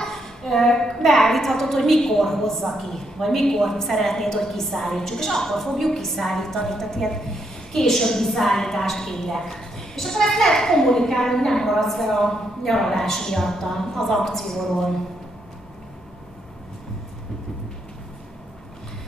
beállíthatod, hogy mikor hozza ki, vagy mikor szeretnéd, hogy kiszállítsuk, és akkor fogjuk kiszállítani, tehát ilyen későbbi szállítást kérek. És akkor ezt lehet kommunikálni, hogy nem maradsz fel a nyaralás miatt az akcióról.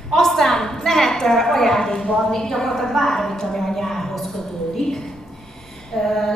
Aztán lehet ajándékba adni gyakorlatilag bármit, ami a nyárhoz kötődik.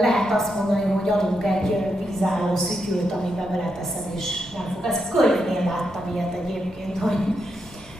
Lehet azt mondani, hogy adunk egy vízálló szütyült, amiben beleteszed és nem fog. Ezt könyvnél láttam ilyet egyébként, hogy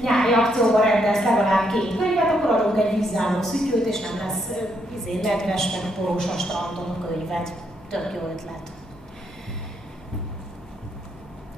nyári akcióban rendelsz legalább két könyvet, akkor adunk egy vízálló szütyült, és nem lesz izé, nedves, meg poros a strandon könyvet. Tök jó ötlet.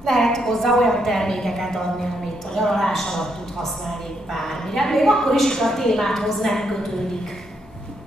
Lehet hozzá olyan termékeket adni, amit a nyaralás alatt tud használni bármire, még akkor is, hogy a témáthoz nem kötődik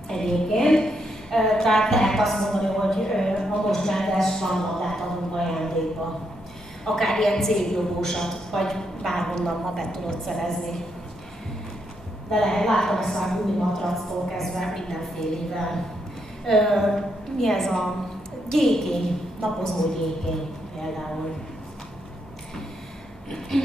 egyébként. Tehát lehet azt mondani, hogy a most rendes vannatlát adunk ajándékba. Akár ilyen céglogósat, vagy bárhonnan, ha be tudod szerezni. De lehet, látom ezt már gumimatractól kezdve mindenfélével. Mi ez a gyékény, napozó gyékény például.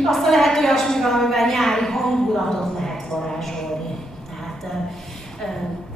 Azt a lehet olyasmi, amivel nyári hangulatot lehet varázsolni. Tehát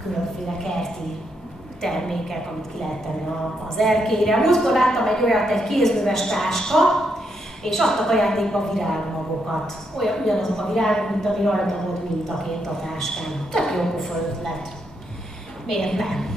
különféle kerti termékek, amit ki lehet tenni az erkére. Múltkor láttam egy olyat, egy kézműves táska, és adtak ajándékba virágmagokat. Olyan, ugyanazok a virágok, mint ami rajta volt mintaként a táskán. Tök jó pofa ötlet. Miért nem?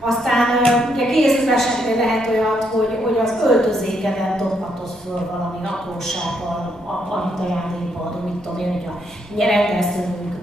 Aztán ugye kézműveseknél lehet olyat, hogy, hogy az öltözékedet dobhatod föl valami aprósággal, amit ajándékba adom, mit tudom én, hogyha rendelsz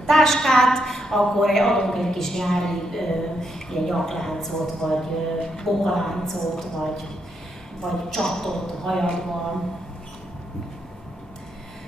táskát, akkor adunk egy kis nyári ö, ilyen nyakláncot, vagy ö, bokaláncot, vagy, vagy csattot a hajadban.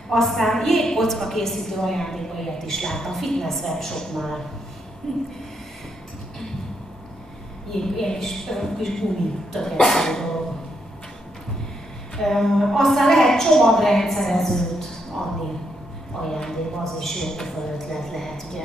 Aztán jégkocka készítő ajándékaiat is láttam fitness webshopnál. Ilyen kis, kis gumi, tökéletes dolog. Aztán lehet csomagrendszerezőt adni ajándékba, az is jó pofa ötlet lehet, ugye.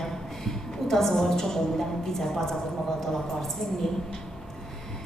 Utazol, csomó minden vizet, bacakot magaddal akarsz vinni.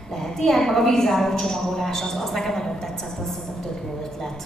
Lehet ilyen, meg a vízálló csomagolás, az, az nekem nagyon tetszett, az szerintem tök jó ötlet.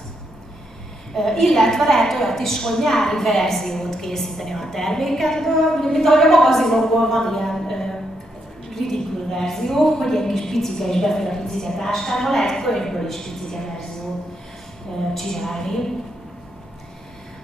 Illetve lehet olyat is, hogy nyári verziót készíteni a termékedből, mint ahogy a magazinokból van ilyen ridikül verzió, hogy ilyen kis picike és befér a picike táskába, lehet könyvből is picike verziót csinálni.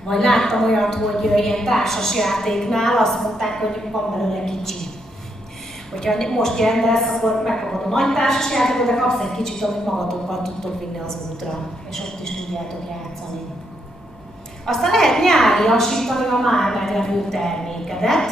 Vagy láttam olyat, hogy ilyen társas játéknál azt mondták, hogy van belőle kicsi. Hogyha most rendelsz, akkor megkapod a nagy társas játékot, de kapsz egy kicsit, amit magatokkal tudtok vinni az útra, és ott is tudjátok játszani. Aztán lehet nyáriasítani a már meglevő termékedet.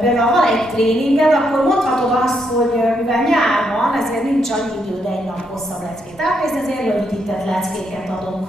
Például ha van egy tréninged, akkor mondhatod azt, hogy mivel nyár van, ezért nincs annyi időd egy nap hosszabb leckét átnézni, ezért rövidített leckéket adok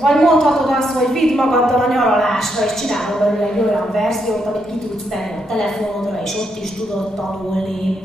vagy mondhatod azt, hogy vidd magaddal a nyaralásra, és csinálod belőle egy olyan verziót, amit ki tudsz tenni a telefonodra, és ott is tudod tanulni,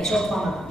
és ott van,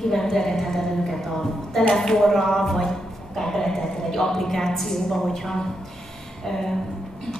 kiventelgetheted őket a telefonra, vagy akár beletetted egy applikációba, hogyha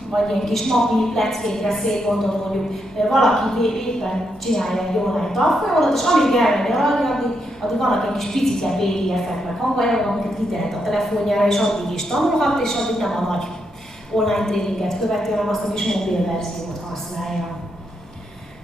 vagy ilyen kis napi leckékre szép mondod, mondjuk valaki éppen csinálja egy online tanfolyamot, és amíg elmegy nyaralni, addig, addig vannak egy kis picike PDF-ek meg hanganyagok, amiket kitehet a telefonjára, és addig is tanulhat, és addig nem a nagy online tréninget követi, hanem azt a kis mobil verziót használja.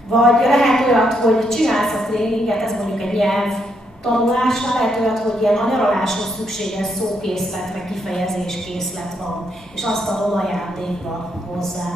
Vagy lehet olyat, hogy csinálsz a tréninget, ez mondjuk egy nyelv tanulásra lehet olyat, hogy ilyen a nyaraláshoz szükséges szókészlet, meg kifejezéskészlet van, és azt adod ajándékba hozzá.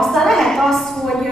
Aztán lehet az, hogy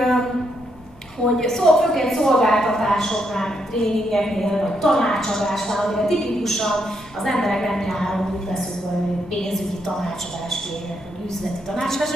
hogy szó, főként szolgáltatásoknál, tréningeknél, vagy tanácsadásnál, amire tipikusan az emberek nem nyáron úgy veszünk, hogy pénzügyi tanácsadást kérnek, vagy üzleti tanácsadást,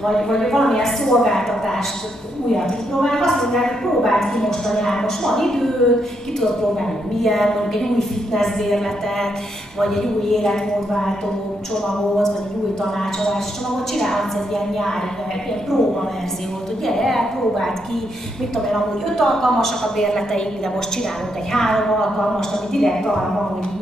vagy, vagy valamilyen szolgáltatást újat kipróbálnak, azt mondják, hogy próbáld ki most a nyár, most van idő, ki tudod próbálni, hogy milyen, mondjuk egy új fitness bérletet, vagy egy új életmódváltó csomagot, vagy egy új tanácsadás csomagot, csinálhatsz egy ilyen nyári, ilyen próba verziót, hogy gyere el, próbáld ki, mit tudom én, amúgy öt alkalmasak a bérleteink, de most csinálunk egy három alkalmast, ami direkt arra van, hogy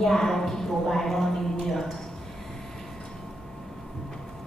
nyáron kipróbálj valami újat.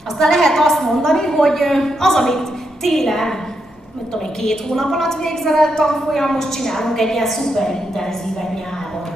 Aztán lehet azt mondani, hogy az, amit télen, mit tudom én, két hónap alatt végzel el tanfolyam, most csinálunk egy ilyen szuperintenzíven nyáron.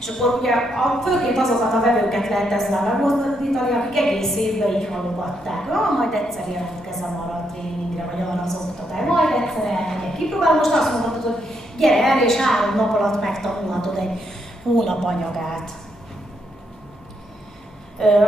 És akkor ugye a, főként azokat a vevőket lehet ezzel megmozdítani, akik egész évben így halogatták. Ah, majd egyszer jelentkezem arra a tréningre, vagy arra az oktatásra, majd egyszer elmegyek kipróbálni. Most azt mondhatod, hogy gyere el, és három nap alatt megtanulhatod egy hónap anyagát.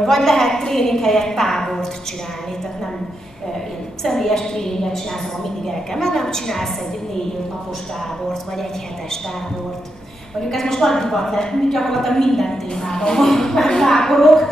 Vagy lehet tréning helyett tábort csinálni, tehát nem ilyen személyes tréninget csinálsz, ahol mindig el kell mennem, csinálsz egy négy-öt napos tábort, vagy egy hetes tábort. Mondjuk ez most nagy divat lett, gyakorlatilag minden témában van táborok.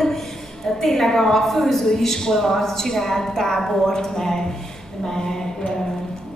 Tehát tényleg a főzőiskola csinál tábort, meg, meg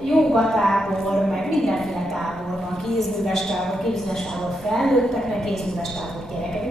jogatábor, meg mindenféle tábor van, kézműves tábor, kézműves tábor felnőtteknek, kézműves tábor.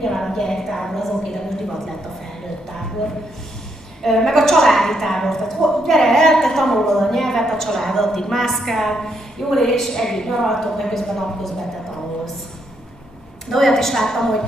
Nyilván a gyerektábor az oké, de most divat lett a felnőtt tábor. Meg a családi tábor, tehát gyere el, te tanulod a nyelvet, a család addig mászkál, jól és együtt nyaraltok, meg közben napközben te tanulsz. De olyat is láttam, hogy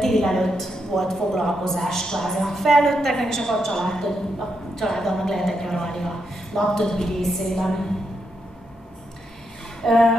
délelőtt volt foglalkozás kvázi a felnőtteknek, és akkor a, család, a családdal meg lehetett nyaralni a nap többi részében.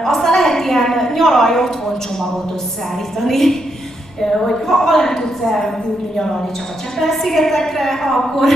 Aztán lehet ilyen nyaralj otthon csomagot összeállítani, hogy ha, ha nem tudsz elmúlni nyaralni csak a Csepel-szigetekre, akkor,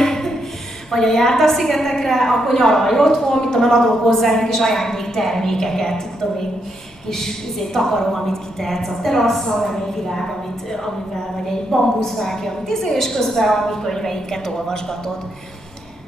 vagy a Járta-szigetekre, akkor nyaralj otthon, mit tudom, adok hozzá egy kis ajándéktermékeket, tudom én, kis izé, takaró, amit kitehetsz a teraszra, vagy egy világ, amit, amivel, vagy egy bambuszfákja, amit izé, és közben a mi könyveinket olvasgatod,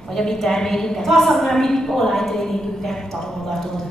vagy a mi termékünket használod, mi online tréningünket tanulgatod.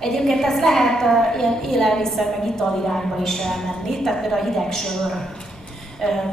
Egyébként ez lehet uh, ilyen élelmiszer meg ital irányba is elmenni, tehát például a hideg sör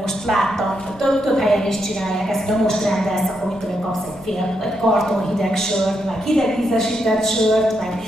most láttam, több, több helyen is csinálják ezt, hogy most rendelsz, akkor mit tudom, kapsz egy fél, egy karton hideg sört, meg hidegvízesített sört, meg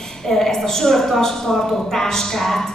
ezt a sört tartó táskát,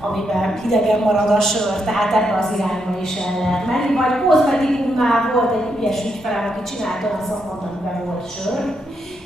amiben hidegen marad a sör, tehát ebbe az irányba is el lehet menni. Vagy kozmetikumnál volt egy ügyes ügyfelem, aki csinálta a szakmat, amiben volt sör,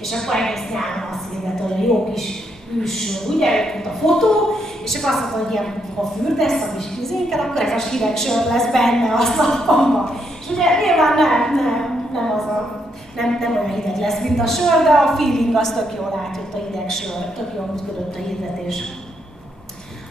és akkor egész nyáron azt hirdett, hogy jó kis ősről, ugye, ott a fotó, és akkor azt mondta, hogy ilyen, ha fürdesz a kis tüzénken, akkor ez a hideg sör lesz benne a szappanban. És ugye nyilván nem, nem, nem az a, nem, nem olyan hideg lesz, mint a sör, de a feeling az tök jól átjött a hideg sör, tök jól működött a hirdetés.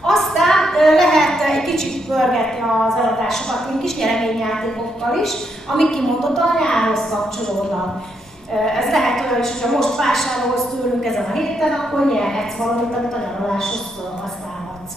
Aztán lehet egy kicsit pörgetni az eladásokat ilyen kis nyereményjátékokkal is, amik kimondottan a nyárhoz kapcsolódnak. Ez lehet olyan is, hogyha most vásárolsz tőlünk ezen a héten, akkor nyerhetsz valamit, amit a nyaraláshoz használhatsz.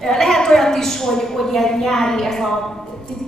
Lehet olyat is, hogy, hogy ilyen nyári, ez a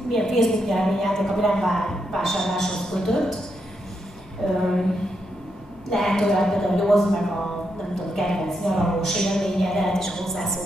milyen Facebook nyereményjáték, ami nem vásárláshoz kötött. Lehet olyan például, hogy hozd meg a nem tudom, kedvenc nyaralós és hozzászólók között sorsolunk.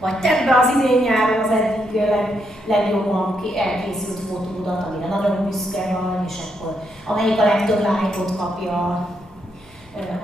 Vagy tedd be az idén nyáron az eddig leg, legjobban elkészült fotódat, amire nagyon büszke vagy, és akkor amelyik a legtöbb lájkot kapja,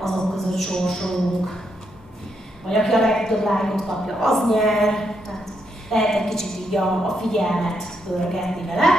azok között sorsolunk. Vagy aki a legtöbb lájkot kapja, az nyer. Tehát lehet egy kicsit így a, a figyelmet pörgetni vele.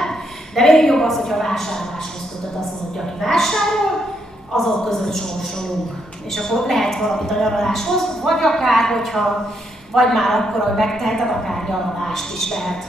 De még jobb az, hogyha a vásárláshoz kötött azt mondod, hogy aki vásárol, azok között sorsolunk. És akkor lehet valamit a nyaraláshoz, vagy akár, hogyha vagy már akkor, hogy megteheted, akár nyaralást is lehet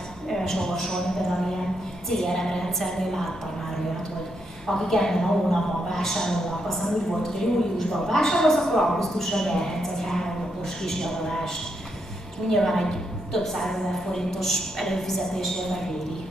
sorsolni, például ilyen CRM rendszernél láttam már olyat, hogy akik ebben a hónapban vásárolnak, aztán úgy volt, hogy júliusban vásárolsz, akkor augusztusra nyerhetsz egy három napos kis nyaralást. Nyilván egy több százezer forintos előfizetésnél megéri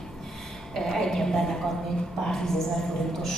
egy embernek adni pár tízezer forintos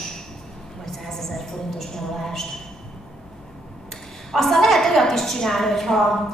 vagy százezer forintos nyaralást. Aztán lehet olyat is csinálni, hogyha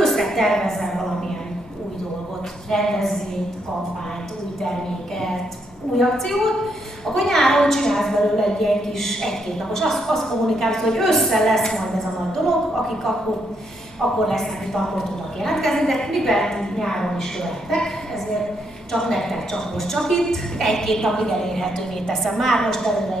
őszre tervezel valamilyen új dolgot, rendezvényt, kampányt, új terméket, új akciót, akkor nyáron csinálsz belőle egy ilyen kis egy-két napos, azt, azt kommunikálsz, hogy össze lesz majd ez a nagy dolog, akik akkor, akkor lesznek itt, akkor tudnak jelentkezni, de mivel nyáron is jöttek, ezért csak nektek, csak most, csak itt, egy-két napig elérhetővé teszem. Már most előre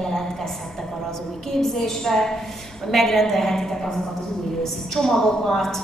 jelentkezhettek arra az új képzésre, megrendelhetitek azokat az új őszi csomagokat,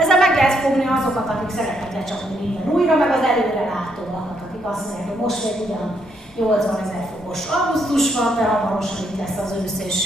ezzel meg lehet fogni azokat, akik szeretnek lecsapni minden újra, meg az előre látóakat, akik azt mondják, hogy most még ugyan 80 ezer fokos augusztus van, de hamarosan itt lesz az ősz, és,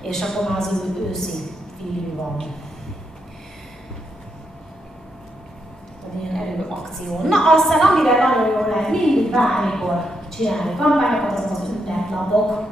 és akkor már az ő őszi feeling van. ilyen erőakció. Na aztán amire nagyon jól lehet mindig bármikor csinálni kampányokat, azok az ünnepnapok.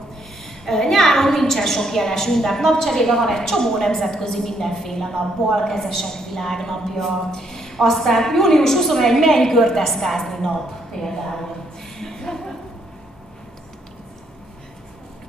Nyáron nincsen sok jeles ünnepnap, cserébe van egy csomó nemzetközi mindenféle nap, balkezesek világnapja, aztán június 21 menj gördeszkázni nap például.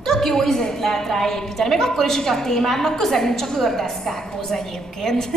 Tök jó izét lehet ráépíteni, még akkor is, hogy a témának közelünk csak gördeszkákhoz egyébként.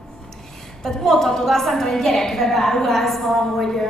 Tehát mondhatod azt, nem tudom, egy gyerekvebáruházban, hogy,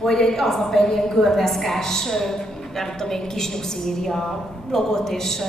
hogy egy, aznap egy ilyen gördeszkás nem tudom én, kis írja blogot, és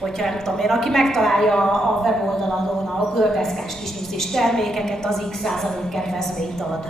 hogyha nem tudom én, aki megtalálja a weboldaladon a gördeszkás kisnyuszis termékeket, az x százalék kedvezményt ad.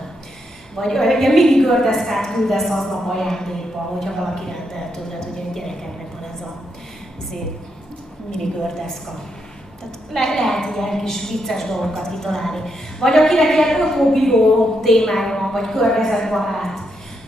Vagy egy mini gördeszkát küldesz aznap ajándékba, hogyha valaki rendel tőled, hogy egy gyerekeknek van ez a szép mini gördeszka. Tehát le, lehet ilyen kis vicces dolgokat kitalálni. Vagy akinek ilyen öko-bio témája van, vagy környezetbarát,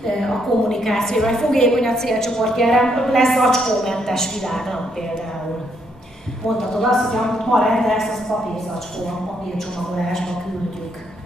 a kommunikáció, vagy fogékony a célcsoportjára, lesz zacskómentes világnap például. Mondhatod azt, hogy amit ma rendelsz, az papírzacskó, a papírcsomagolásba küldjük.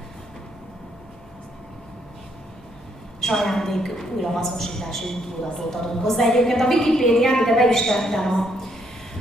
És ajándék újrahasznosítási tudatot adunk hozzá. Egyébként a Wikipédián, ide be is tettem a,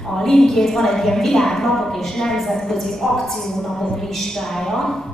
a linkjét, van egy ilyen világnapok és nemzetközi akciónapok listája,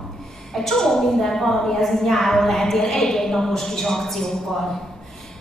egy csomó minden van, amihez nyáron lehet ilyen egy-egy napos kis akciókkal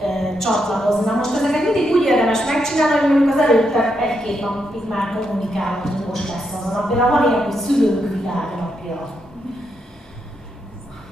ö, csatlakozni. Na most ezeket mindig úgy érdemes megcsinálni, hogy mondjuk az előtte egy-két napig már kommunikálunk, hogy most lesz az a nap. Például van ilyen, hogy szülők világnapja.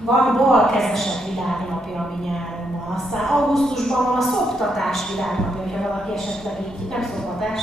Van balkezesek világnapja, ami nyáron. Aztán augusztusban van a szoptatás világnapja, hogyha valaki esetleg így, nem szoptatás,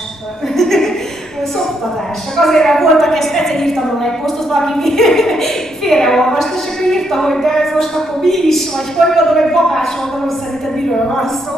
szoptatás. Csak azért, mert voltak, ezt egyszer írtam róla egy posztot, valaki félreolvast, és akkor írta, hogy de ez most akkor mi is, vagy hogy mondom, egy babás oldalon szerinted miről van szó.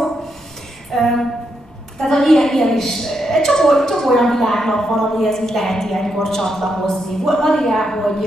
Tehát, hogy ilyen, ilyen is, egy csomó, csomó olyan világnak van, amihez így lehet ilyenkor csatlakozni. Van ilyen, hogy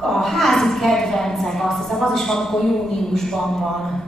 a házi kedvencek, azt hiszem, az is van, amikor júniusban van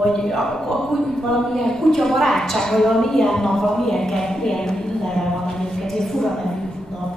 hogy a, a, a, valamilyen kutya barátság, vagy valami ilyen nap, valami ilyen, ilyen neve van egyébként, ilyen fura nevű nap.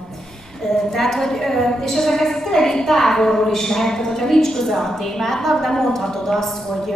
Tehát, hogy, és ezek ez tényleg így távolról is lehet, tehát hogyha nincs köze a témádnak, de mondhatod azt, hogy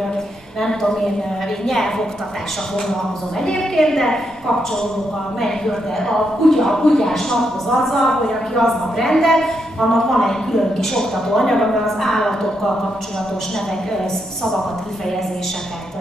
nem tudom, én, én nyelvoktatással foglalkozom egyébként, de kapcsolódok a de a kutya, a kutyás naphoz azzal, hogy aki aznap rendel, annak van egy külön kis oktató anyag, amiben az állatokkal kapcsolatos nevek, szavakat, kifejezéseket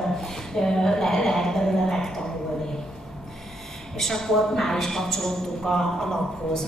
le, lehet belőle megtanulni. És akkor már is kapcsolódtunk a, a naphoz.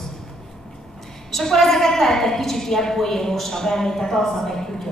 És akkor ezeket lehet egy kicsit ilyen poénosra venni, tehát azzal egy kutya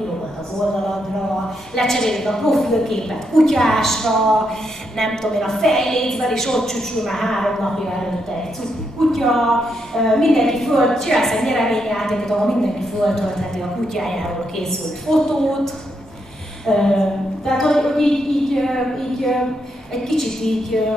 írogat az oldaladra, lecseréled a profilképet kutyásra, nem tudom én, a fejlécben is ott csúcsul már három napja előtte egy kutya, mindenki föl, csinálsz egy nyereményjátékot, ahol mindenki föltöltheti a kutyájáról készült fotót, tehát, hogy, hogy így, így, így, egy kicsit így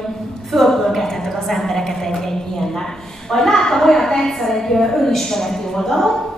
fölpörgetheted az embereket egy-egy ilyennel. Majd láttam olyat egyszer egy önismereti oldalon,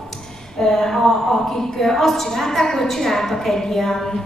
akik azt csinálták, hogy csináltak egy ilyen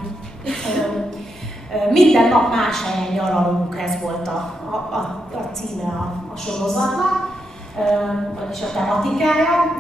minden nap más helyen nyaralunk, ez volt a, a, a, a címe a, a sorozatnak, vagyis a tematikája.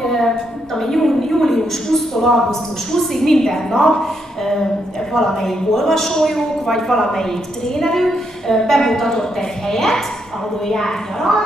Tudom, július 20-tól augusztus 20-ig minden nap valamelyik olvasójuk, vagy valamelyik trénerük bemutatott egy helyet, ahol ő járt nyaral,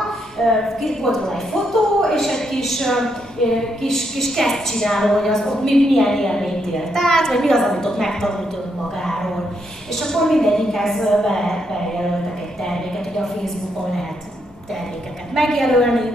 volt volna egy fotó, és egy kis, kis, kis kezd csináló, hogy az ott milyen élményt élt át, vagy mi az, amit ott megtanult önmagáról. És akkor mindegyikhez be, bejelöltek egy terméket, ugye a Facebookon lehet termékeket megjelölni,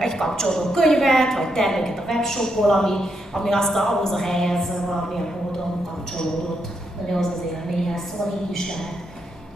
egy kapcsolódó könyvet, vagy terméket a webshopból, ami, ami azt a, ahhoz a helyhez valamilyen módon kapcsolódott, vagy az az élményhez, szóval így is lehet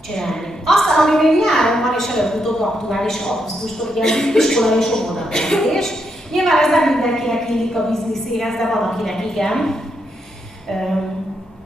csinálni. Aztán, ami még nyáron van, és előbb-utóbb aktuális augusztustól, ugye iskola és óvodakezdés. Nyilván ez nem mindenkinek illik a bizniszéhez, de valakinek igen.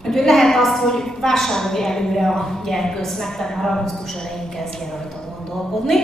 Úgyhogy lehet azt, hogy vásárolj előre a gyerkősznek, tehát már augusztus elején kezdje rajta gondolkodni.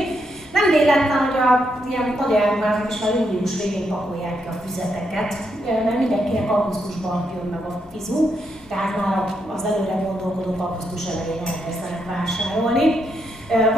Nem véletlen, hogy a ilyen nagy áruházak is már július végén pakolják ki a füzeteket, mert mindenkinek augusztusban jön meg a fizu, tehát már az előre gondolkodók augusztus elején elkezdenek vásárolni.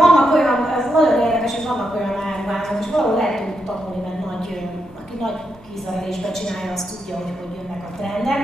Vannak olyan, ez nagyon érdekes, hogy vannak olyan áruházak, és valahol lehet tudjuk tanulni, mert nagy, aki nagy kizelésbe csinálja, azt tudja, hogy hogy jönnek a trendek.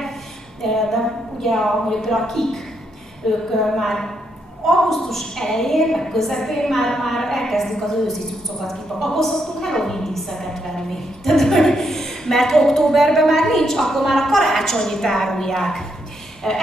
De ugye a, mondjuk a kik, ők már augusztus elején, meg közepén már, már elkezdjük az őszi cuccokat kipakolni. Akkor szoktunk Halloween díszeket venni. mert októberben már nincs, akkor már a karácsonyit árulják.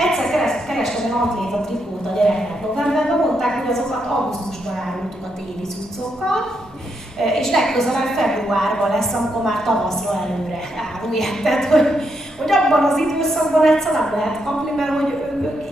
Egyszer kerestem egy atléta trikót a gyereknek novemberben, mondták, hogy azokat augusztusban árultuk a téli cuccokkal, és legközelebb februárban lesz, amikor már tavaszra előre árulják. Tehát, hogy, hogy abban az időszakban egyszer nem lehet kapni, mert hogy ők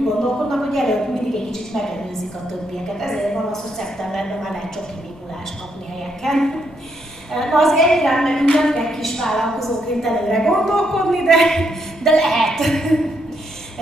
úgy gondolkodnak, hogy előbb mindig egy kicsit megelőzik a többieket. Ezért van az, hogy szeptemberben már lehet csoki Mikulást kapni helyeken. Na azért ennyire nekünk nem kell kis vállalkozóként előre gondolkodni, de, de lehet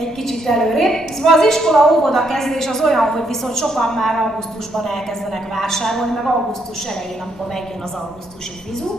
egy kicsit előrébb. Szóval az iskola óvoda kezdés az olyan, hogy viszont sokan már augusztusban elkezdenek vásárolni, meg augusztus elején, amikor megjön az augusztusi fizu,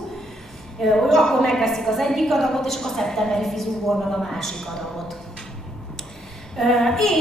akkor megveszik az egyik adagot, és a szeptemberi fizúból meg a másik adagot.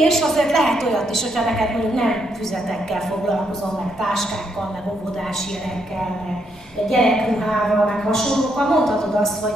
És azért lehet olyat is, hogyha neked mondjuk nem füzetekkel foglalkozom, meg táskákkal, meg óvodás ilyenekkel, meg gyerekruhával, meg hasonlókkal, mondhatod azt, hogy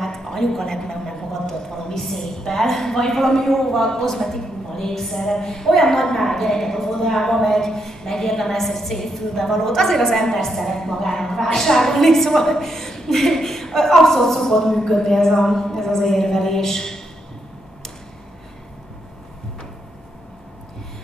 hát anyuka lett meg, meg magadtól valami széppel, vagy valami jóval, kozmetikummal, légszerrel. Olyan nagy már a gyereket óvodába megy, megérdemelsz egy szép fülbevalót. Azért az ember szeret magának vásárolni, szóval abszolút szokott működni ez, a, ez az érvelés.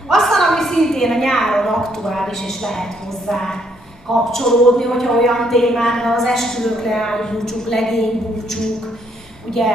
Aztán, ami szintén a nyáron aktuális és lehet hozzá kapcsolódni, hogyha olyan témák, az esküvők, leánybúcsúk, legénybúcsúk, ugye,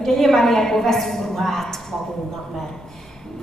ugye nyilván ilyenkor veszünk ruhát magunknak, mert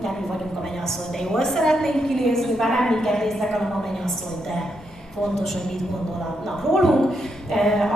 nem mi vagyunk a mennyasszony, de jól szeretnénk kinézni, bár nem minket néznek, hanem a mennyasszony, de fontos, hogy mit gondolnak rólunk.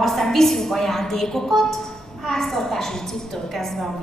Aztán viszünk ajándékokat, háztartási cikktől kezdve a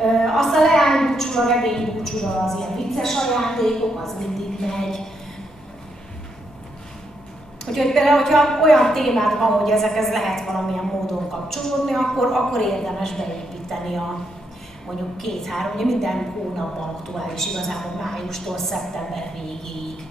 mindenféléig. Aztán leánybúcsúra, regénybúcsúra az ilyen vicces ajándékok, az mindig megy. Úgyhogy például, hogyha olyan témád van, hogy ezekhez lehet valamilyen módon kapcsolódni, akkor, akkor érdemes beépíteni a mondjuk két-három, ugye minden hónapban aktuális, igazából májustól szeptember végéig.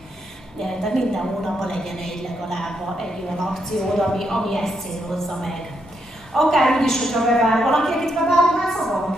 De minden hónapban legyen egy legalább egy olyan akciód, ami, ami ezt célozza meg. Akár úgy is, hogyha bevár, valaki, akit beválóháza van?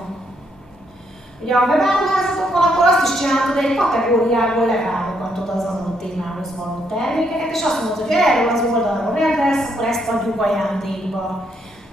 Ugye a beválóházatok van, akkor azt is csinálhatod, egy kategóriából leválogatod az adott témához való termékeket, és azt mondod, hogy erről az oldalról rendelsz, akkor ezt adjuk ajándékba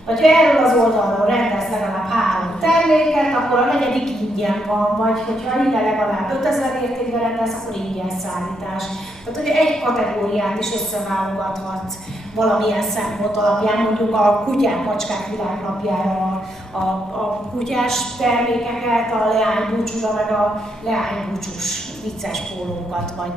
vagy ha erről az oldalról rendelsz legalább három terméket, akkor a negyedik ingyen van, vagy hogyha ide legalább 5000 értékben rendelsz, akkor ingyen szállítás. Tehát ugye egy kategóriát is összeválogathatsz valamilyen szempont alapján, mondjuk a kutyák, macskák világnapjára a, a kutyás termékeket, a leánybúcsúra, meg a leánybúcsús vicces pólókat, vagy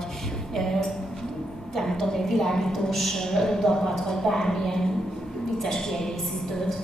nem tudom, egy világítós rudakat, vagy bármilyen vicces kiegészítőt.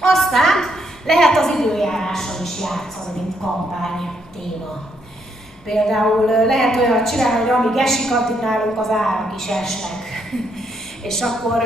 Aztán lehet az időjárással is játszani, mint kampány téma. Például lehet olyat csinálni, hogy amíg esik, addig nálunk az árak is esnek. És akkor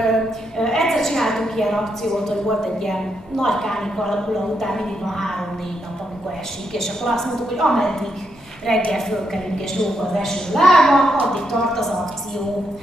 egyszer csináltunk ilyen akciót, hogy volt egy ilyen nagy kánikula után mindig van három-négy nap, amikor esik, és akkor azt mondtuk, hogy ameddig reggel fölkelünk és lóg az eső lába, addig tart az akció.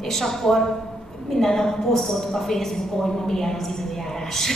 És akkor minden nap posztoltuk a Facebookon, hogy ma milyen az időjárás.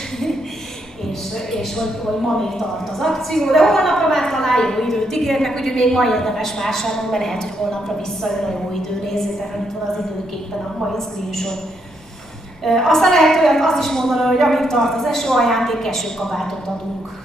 és, és hogy, hogy ma még tart az akció, de holnapra már talán jó időt ígérnek, úgyhogy még ma érdemes vásárolni, mert lehet, hogy holnapra visszajön a jó idő, nézzétek, hogy itt van az időképpen a mai screenshot. Aztán lehet olyat azt is mondani, hogy amíg tart az eső, ajándék esőkabátot adunk,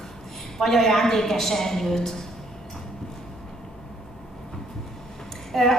vagy ajándék esernyőt.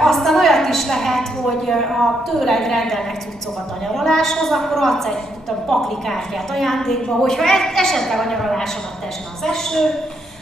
Aztán olyat is lehet, hogy ha tőled rendelnek cuccokat a nyaraláshoz, akkor adsz egy paklikártyát ajándékba, hogyha e- esetleg a nyaraláson esne az eső,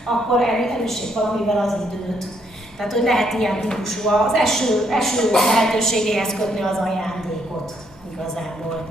akkor elüssék valamivel az időt. Tehát, hogy lehet ilyen típusú az eső, eső lehetőségéhez kötni az ajándékot igazából.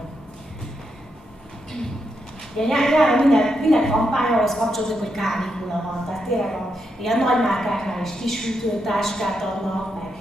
Ugye nyáron minden, minden kampány ahhoz kapcsolódik, hogy kánikula van. Tehát tényleg a ilyen nagy márkáknál is kis hűtőtáskát adnak, meg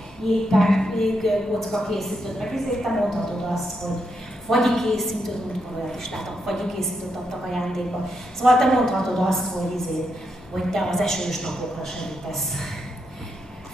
jégkocka készítőt, meg ezért te mondhatod azt, hogy fagyi készítőt, mondjuk olyan is látom, fagyi készítőt adtak ajándékba. Szóval te mondhatod azt, hogy, izé, hogy te az esős napokra segítesz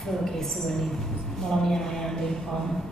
fölkészülni valamilyen ajándékkal.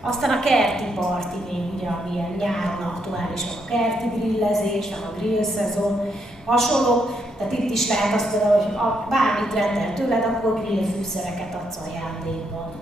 Aztán a kerti parti még ugye, amilyen nyáron aktuális, a kerti grillezés, a grill szezon, hasonló. Tehát itt is lehet azt például, hogy a, bármit rendel tőled, akkor grillfűszereket adsz ajándékban.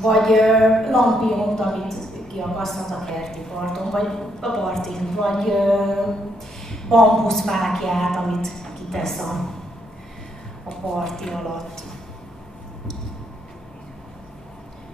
Vagy ö, lampiont, amit kiakaszthat a kerti parton, vagy a partin, vagy ö, bambuszfákját, amit kitesz a, a parti alatt.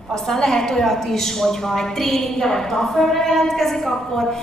Aztán lehet olyat is, hogy ha egy tréningre vagy tanfolyamra jelentkezik, akkor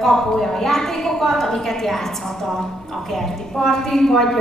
kap olyan játékokat, amiket játszhat a, a kerti partin, vagy,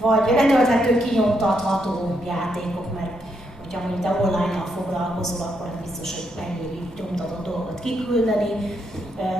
vagy letölthető, kinyomtatható játékok, mert hogyha mondjuk te online-nal foglalkozol, akkor biztos, hogy megéri nyomtatott dolgot kiküldeni,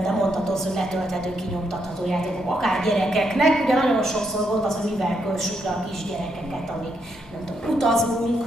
de mondhatod, hogy letölthető, kinyomtatható játékok, akár gyerekeknek. Ugye nagyon sokszor volt az, hogy mivel kössük le a kisgyerekeket, amik nem tudom, utazunk,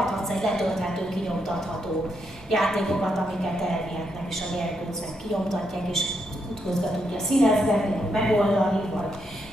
adhatsz egy letölthető, kinyomtatható játékokat, amiket elvihetnek, és a gyerekek kinyomtatják, és útközben tudja színezgetni, vagy megoldani, vagy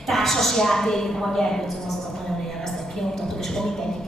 társas játék, a gyerkőcön azokat nagyon élveztek kinyomtatók, és akkor társas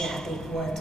játék volt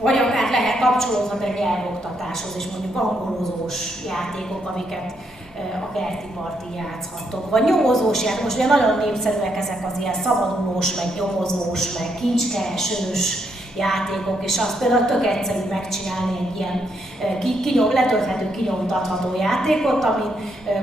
vagy akár lehet kapcsolódhat egy nyelvoktatáshoz, és mondjuk angolozós játékok, amiket a kerti parti játszhattok. Vagy nyomozós játék, most ugye nagyon népszerűek ezek az ilyen szabadulós, meg nyomozós, meg kincskeresős játékok, és azt például tök egyszerű megcsinálni egy ilyen kinyom, letölthető, kinyomtatható játékot, ami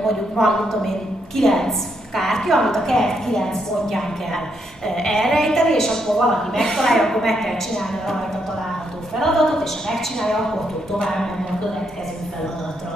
mondjuk van, tudom én, 9 kártya, amit a kert 9 pontján kell elrejteni, és akkor valaki megtalálja, akkor meg kell csinálni a rajta található feladatot, és ha megcsinálja, akkor tud tovább menni a következő feladatra.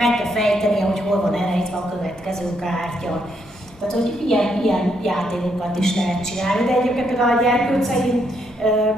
Meg kell fejtenie, hogy hol van elrejtve a következő kártya. Tehát, hogy ilyen, ilyen játékokat is lehet csinálni, de egyébként például a gyerkőceim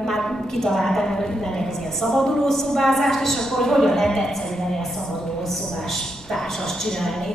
már kitalálták, hogy mennek az ilyen szabaduló szobázást, és akkor hogy hogyan lehet egyszerűen ilyen szabaduló szobás társas csinálni.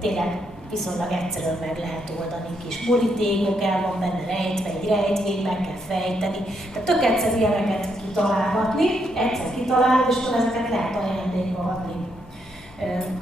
Tényleg viszonylag egyszerűen meg lehet oldani, kis borítékok el van benne rejtve, egy rejtvény meg kell fejteni. Tehát tök egyszerű ilyeneket kitalálhatni, egyszer kitalálni, és akkor ezeket lehet ajándékba adni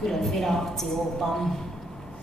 különféle akciókban.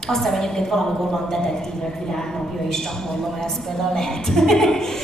Aztán egyébként valamikor van detektívek világnapja is, csak mondom, ezt például lehet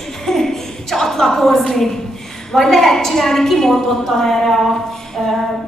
csatlakozni. Vagy lehet csinálni kimondottan erre a...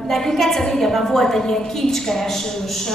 Nekünk egyszer régebben volt egy ilyen kincskeresős,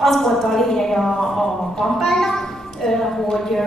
az volt a lényeg a, a kampánynak, hogy,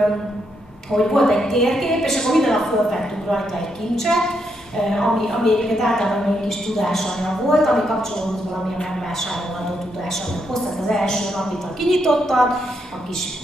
hogy volt egy térkép, és akkor minden nap fölvettünk rajta egy kincset, ami, ami egyébként általában egy kis tudásanyag volt, ami kapcsolódott valamilyen megvásárolható tudásanyaghoz. Tehát az első nap itt a kinyitottad, a kis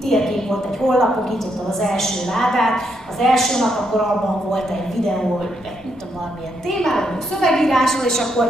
térkép volt egy honlapon, kinyitottad az első ládát, az első nap akkor abban volt egy videó, nem tudom, valamilyen témáról, szövegírásról, és akkor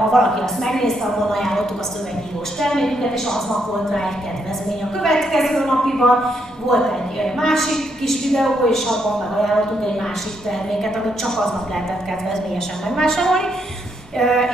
ha valaki azt megnézte, abban ajánlottuk a szövegírós termékünket, és aznap volt rá egy kedvezmény. A következő napiban volt egy másik kis videó, és abban meg ajánlottunk egy másik terméket, amit csak aznap lehetett kedvezményesen megvásárolni.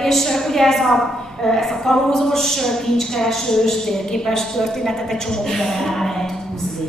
És ugye ez a, ez a kalózos, kincskeresős, térképes történetet egy csomó mindenre lehet húzni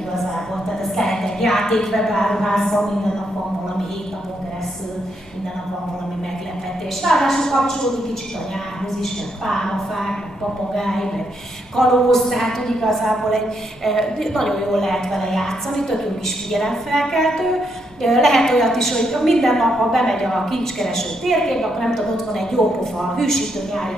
igazából. Tehát ez lehet egy játék webáruházban, minden nap van valami hét napon keresztül, minden nap van valami meglepetés. Ráadásul kapcsolódik kicsit a nyárhoz is, meg pálmafák, meg papagáj, meg kalóz, tehát hogy igazából egy, nagyon jól lehet vele játszani, tök jó kis figyelemfelkeltő. Lehet olyat is, hogy minden nap, ha bemegy a kincskereső térkép, akkor nem tudom, ott van egy jópofa hűsítő nyári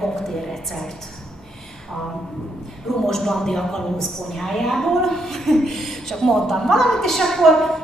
koktélrecept a Rumos Bandi a kalóz konyhájából, csak mondtam valamit, és akkor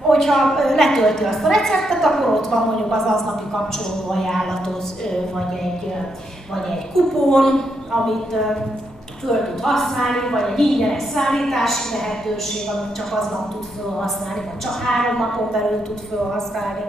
hogyha letölti azt a receptet, akkor ott van mondjuk az aznapi kapcsolódó ajánlathoz, vagy egy, vagy egy kupon, amit föl tud használni, vagy egy ingyenes szállítási lehetőség, amit csak aznap tud felhasználni, vagy csak három napon belül tud felhasználni.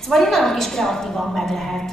Szóval így nagyon kis kreatívan meg lehet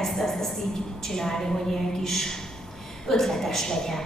ezt, ezt, ezt így csinálni, hogy ilyen kis ötletes legyen.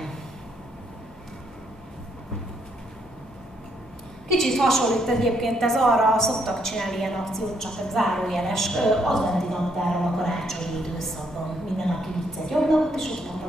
Kicsit hasonlít egyébként ez arra, szoktak csinálni ilyen akciót, csak egy zárójeles adventi naptárral a karácsonyi időszakban. Minden, aki vicc egy jobb napot, és ott van.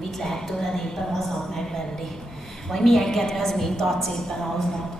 Mit lehet tőled éppen aznap megvenni? Vagy milyen kedvezményt adsz éppen aznap?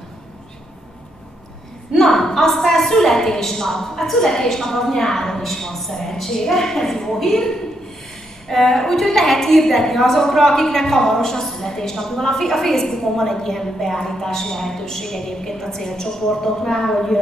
Na, aztán születésnap. Hát születésnap az nyáron is van szerencsére, ez jó hír. Úgyhogy lehet hirdetni azokra, akiknek hamaros a születésnap. Van. A Facebookon van egy ilyen beállítási lehetőség egyébként a célcsoportoknál, hogy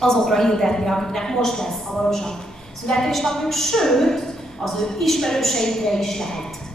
azokra hirdetni, akiknek most lesz hamaros a születésnapjuk, sőt, az ő ismerőseikre is lehet.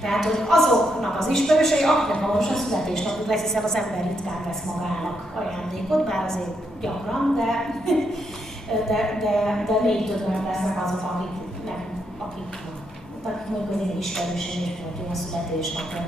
Tehát, hogy azoknak az ismerősei, akiknek hamaros a születésnapjuk lesz, hiszen az ember ritkán vesz magának ajándékot, bár azért gyakran, de, de, de, de még többen lesznek azok, akiknek, akik akik mondjuk az én ismerősém is volt a születésnapon.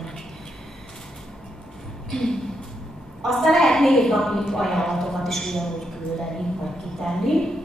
Aztán lehet névnapi ajánlatokat is ugyanúgy küldeni, vagy kitenni.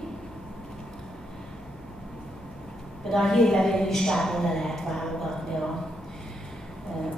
Például a hírlevél listából le lehet válogatni a,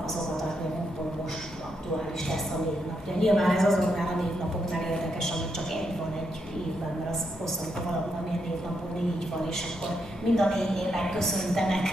azokat, akik most aktuális lesz a névnapja. Nyilván ez azoknál a névnapoknál érdekes, amit csak egy van egy évben, mert az hosszú, valamilyen névnapon négy van, és akkor mind a négy évben köszöntenek.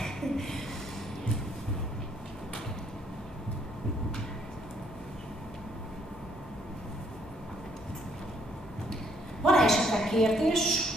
Van-e esetleg kérdés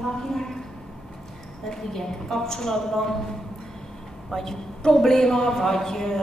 valakinek? igen, kapcsolatban, vagy probléma, vagy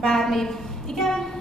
bármi. Igen?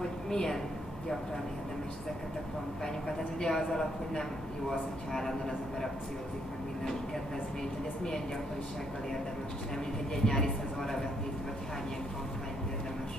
hogy milyen gyakran érdemes ezeket a kampányokat. Ez ugye az alap, hogy nem jó az, hogyha állandóan az ember akciózik, meg minden kedvezményt, hogy ezt milyen gyakorisággal érdemes csinálni, mint egy, egy nyári szezonra vetít, vagy hány ilyen kampányt érdemes?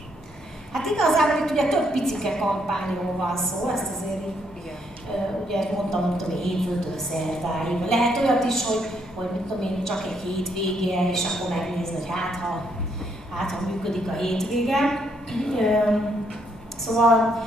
Hát igazából itt ugye több picike kampányról van szó, ezt azért így. Ugye mondtam, hogy tudom, hétfőtől szerdáig. Lehet olyat is, hogy, hogy mit tudom én, csak egy hétvége, és akkor megnézni, hogy hát ha hát ha működik a hétvége. Szóval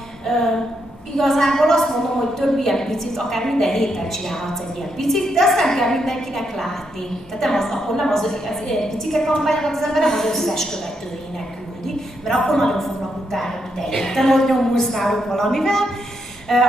igazából azt mondom, hogy több ilyen picit, akár minden héten csinálhatsz egy ilyen picit, de azt nem kell mindenkinek látni. Tehát nem az, akkor nem az, az ilyen picike kampányokat az ember nem az összes követőinek küldi, mert akkor nagyon fognak utána minden héten, hogy nyomulsz náluk valamivel,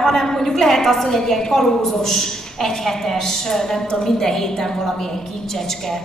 hanem mondjuk lehet az, hogy egy ilyen kalózos egyhetes, nem tudom, minden héten valamilyen kincsecske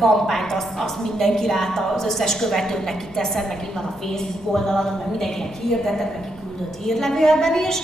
kampányt, azt, azt mindenki látta, az összes követőnek kiteszed, meg van a Facebook oldalon, meg mindenkinek hirdeted, meg kiküldött hírlevélben is.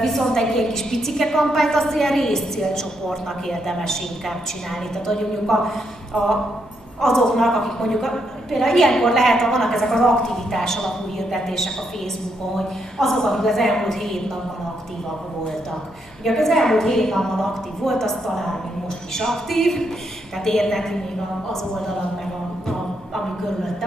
Viszont egy ilyen kis picike kampányt azt ilyen részcélcsoportnak érdemes inkább csinálni. Tehát, hogy mondjuk a, a azoknak, akik mondjuk, például ilyenkor lehet, vannak ezek az aktivitás alapú hirdetések a Facebookon, hogy azok, akik az elmúlt hét napban aktívak voltak. Ugye, az elmúlt hét napban aktív volt, az talán még most is aktív, tehát érdekli még az oldalat, meg a, a, ami körülötte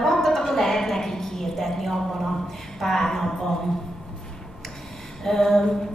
van, tehát akkor lehet nekik hirdetni abban a pár napban.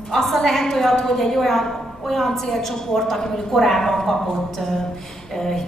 Aztán lehet olyat, hogy egy olyan olyan célcsoport, aki mondjuk korábban kapott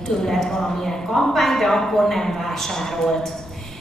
tőled valamilyen kampányt, de akkor nem vásárolt.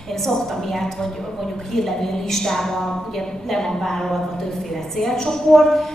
Én szoktam ilyet, hogy mondjuk hírlevél listában ugye le van vállalva többféle célcsoport,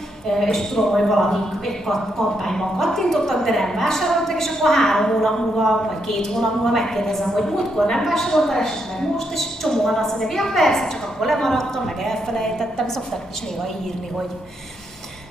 és tudom, hogy valakik egy kampányban kattintottak, de nem vásároltak, és akkor három hónap múlva, vagy két hónap múlva megkérdezem, hogy múltkor nem vásároltál, esetleg most, és csomóan azt mondják, ja persze, csak akkor lemaradtam, meg elfelejtettem, szoktak is néha írni, hogy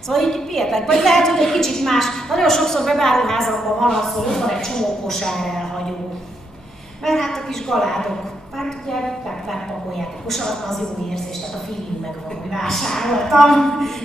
Szóval így értek. Vagy lehet, hogy egy kicsit más. Nagyon sokszor webáruházakban van az, hogy ott van egy csomó kosár elhagyó. Mert hát a kis galádok, hát ugye megpakolják a kosarat, az jó érzés, tehát a feeling megvan, hogy vásároltam.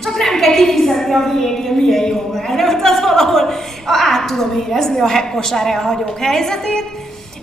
Csak nem kell kifizetni a végén, milyen jó mert az valahol át tudom érezni a kosár elhagyók helyzetét.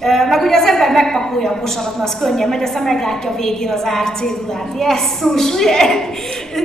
Meg ugye az ember megpakolja a kosarat, mert az könnyen megy, aztán meglátja a végén az árcédulát. Jesszus, ugye?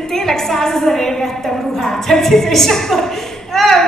Tényleg százezerért vettem ruhát, hát, és akkor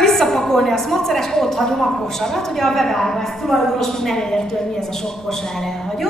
visszapakolni a macerás, ott hagyom a kosarat. Ugye a webáruház tulajdonos nem értő, hogy mi ez a sok kosár elhagyó.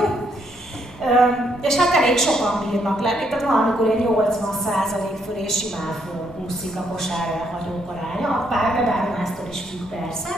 És hát elég sokan bírnak lenni, tehát van, amikor egy 80% fölé simán fölúszik a kosár elhagyók aránya, a pár webáruháztól is függ persze.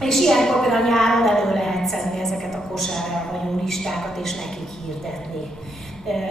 És ilyenkor például nyáron elő lehet szedni ezeket a kosárra vagy listákat, és nekik hirdetni.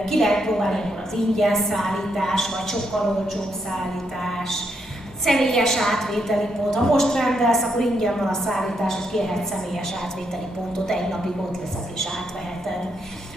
Ki lehet próbálni az ingyen szállítás, vagy sokkal olcsóbb szállítás, személyes átvételi pont. Ha most rendelsz, akkor ingyen van a szállítás, hogy kérhet személyes átvételi pontot, egy napig ott leszek és átveheted.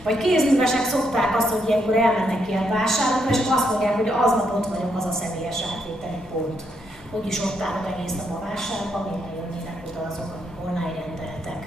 Vagy kézművesek szokták azt, hogy ilyenkor elmennek ilyen vásárolni, és azt mondják, hogy aznap ott vagyok, az a személyes átvételi pont. Hogy is ott állok egész nap a vásárban, miért jönnének oda azok, akik online rendeltek.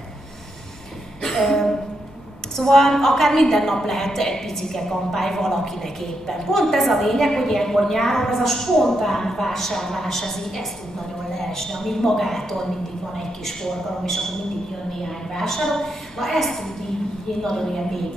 Szóval akár minden nap lehet egy picike kampány valakinek éppen. Pont ez a lényeg, hogy ilyenkor nyáron ez a spontán vásárlás, ez így ezt tud nagyon leesni, amíg magától mindig van egy kis forgalom, és akkor mindig jön néhány vásárló. Na ezt tud így, így nagyon ilyen mély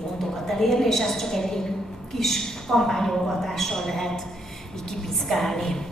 elérni, és ezt csak egy kis kampányolgatással lehet így kipiszkálni.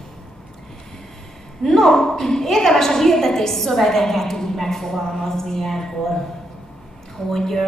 No, érdemes a hirdetés szövegeket úgy megfogalmazni ilyenkor, hogy,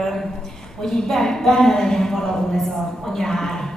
hogy így benne legyen valahol ez a, a nyár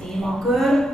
témakör.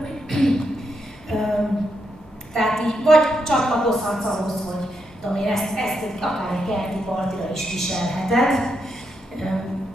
Tehát így vagy csatlakozhatsz ahhoz, hogy tudom én, ezt, ezt akár egy kerti partira is viselheted,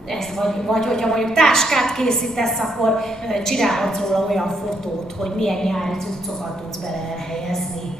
ezt, vagy, vagy hogyha mondjuk táskát készítesz, akkor csinálhatsz róla olyan fotót, hogy milyen nyári cuccokat tudsz bele elhelyezni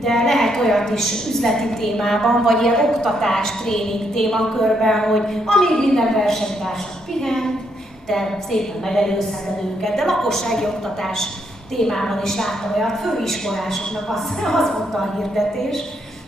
de lehet olyat is üzleti témában, vagy ilyen oktatás, tréning témakörben, hogy amíg minden versenytársak pihen, te szépen megelőzheted őket, de lakossági oktatás témában is láttam olyat, főiskolásoknak az, az volt a hirdetés,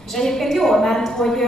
és egyébként jól ment, hogy,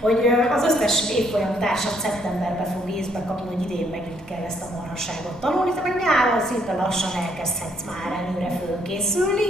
hogy az összes évfolyam társat szeptemberben fog észbe kapni, hogy idén megint kell ezt a marhasságot tanulni, te meg nyáron szinte lassan elkezdhetsz már előre fölkészülni,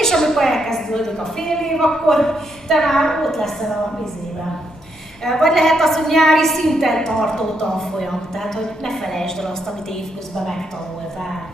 és amikor elkezdődik a fél év, akkor te már ott leszel a vizében. Vagy lehet az, hogy nyári szinten tartó tanfolyam, tehát hogy ne felejtsd el azt, amit évközben megtanultál.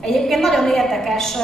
Egyébként nagyon érdekes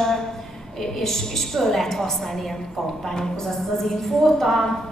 és, és föl lehet használni ilyen kampányokhoz azt az infót. A,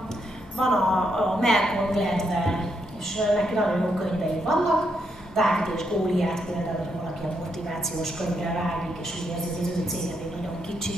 van a, a Malcolm Gladwell, és neki nagyon jó könyvei vannak, Dávid és Góliát például, hogy valaki a motivációs könyvre válik, és úgy érzi, hogy az ő cége még nagyon kicsi,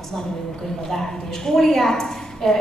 az nagyon jó könyv a Dávid és Góliát,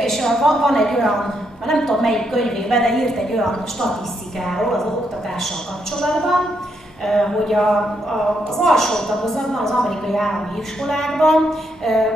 és van egy olyan, nem tudom melyik könyvében, de írt egy olyan statisztikáról az oktatással kapcsolatban, hogy a, a, az alsó tagozatban, az amerikai állami iskolákban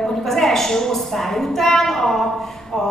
mondjuk az első osztály után a, a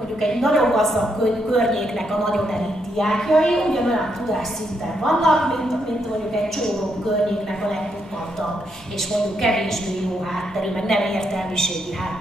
mondjuk egy nagyon gazdag környéknek a nagyon elit diákjai ugyanolyan tudásszinten vannak, mint, mint mondjuk egy csóró környéknek a legpukantabb, és mondjuk kevésbé jó hátterű, meg nem értelmiségi hát,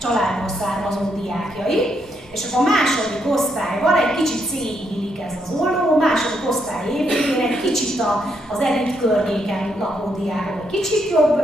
családból származó diákjai. És akkor a második osztályban egy kicsit szégyílik ez az olló, a második osztály évén egy kicsit a, az elit környéken lakó diákok egy kicsit jobb,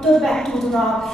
többet tudnak,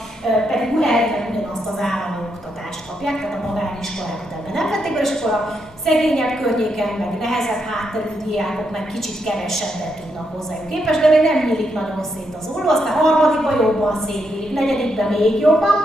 pedig elvileg ugyanazt az állami oktatást kapják, tehát a magániskolákat ebben nem vették be, és akkor a szegényebb környéken, meg nehezebb hátterű diákok meg kicsit kevesebbet tudnak hozzájuk képes, de még nem nyílik nagyon szét az olló, aztán harmadikban jobban szétnyílik, negyedikben még jobban,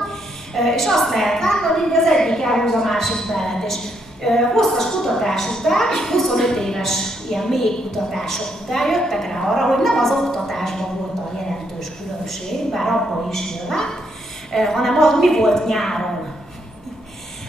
és azt lehet látni, hogy az egyik elhúz a másik mellett. És hosszas kutatás után, 25 éves ilyen mély kutatások után jöttek rá arra, hogy nem az oktatásban volt a jelentős különbség, bár abban is nyilván, hanem az, mi volt nyáron.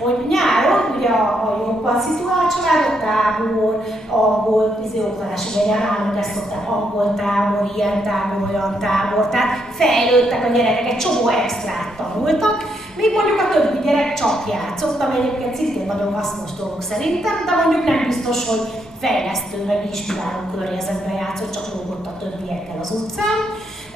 Hogy nyáron ugye a, a jobban szituált családok, tábor, angol, oktatási vagy állunk ezt szokták, angol tábor, ilyen tábor, olyan tábor, tehát fejlődtek a gyerekek, egy csomó extrát tanultak, még mondjuk a többi gyerek csak játszott, ami egyébként szintén nagyon hasznos dolog szerintem, de mondjuk nem biztos, hogy fejlesztő vagy inspiráló környezetben játszott, csak lógott a többiekkel az utcán.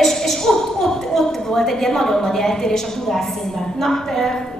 És, és ott, ott, ott volt egy ilyen nagyon nagy eltérés a tudásszínben. Na,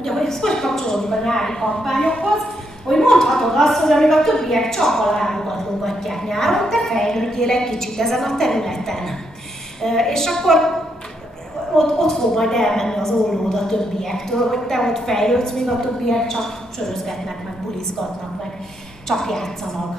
ugye, hogy ez hogy kapcsolódik a nyári kampányokhoz, hogy mondhatod azt, hogy amíg a többiek csak a lábokat lógatják nyáron, te fejlődjél egy kicsit ezen a területen. És akkor ott, ott fog majd elmenni az ollód a többiektől, hogy te ott fejlődsz, míg a többiek csak sörözgetnek, meg bulizgatnak, meg csak játszanak.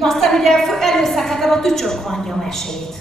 Aztán ugye előszedhetem a tücsök hangja mesét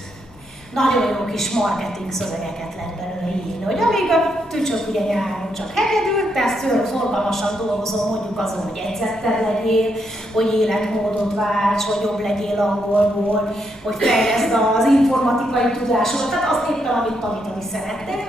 nagyon jó kis marketing szövegeket lehet belőle írni, hogy amíg a tücsök ugye nyáron csak hegedül, te szorgalmasan dolgozol mondjuk azon, hogy edzettel legyél, hogy életmódot válts, hogy jobb legyél angolból, hogy fejleszd az informatikai tudásodat, tehát azt éppen, amit tanítani szeretnél.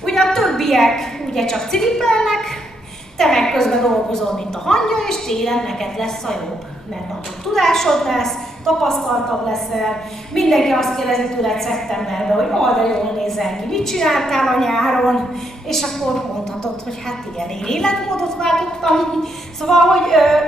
Ugye a többiek ugye csak ciripelnek, te meg közben dolgozol, mint a hangya, és télen neked lesz a jobb, mert nagyobb tudásod lesz, tapasztaltabb leszel, mindenki azt kérdezi tőled szeptemberben, hogy ah, de jól nézel ki, mit csináltál a nyáron, és akkor mondhatod, hogy hát igen, én életmódot váltottam. Szóval, hogy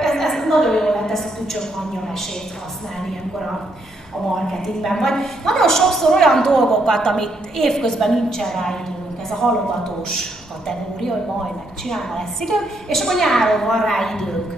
ez, ez nagyon jól lehet ezt a tücsök hangja mesét használni ilyenkor a, a marketingben. Vagy nagyon sokszor olyan dolgokat, amit évközben nincsen rá időnk, ez a halogatós kategória, hogy majd megcsinálom, ha lesz időnk, és akkor nyáron van rá időnk.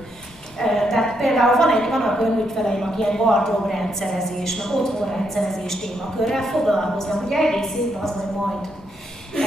Tehát például van egy, vannak olyan ügyfeleim, akik ilyen gardrób rendszerezés, meg otthonrendszerezés témakörrel foglalkoznak. Ugye egész évben az, hogy majd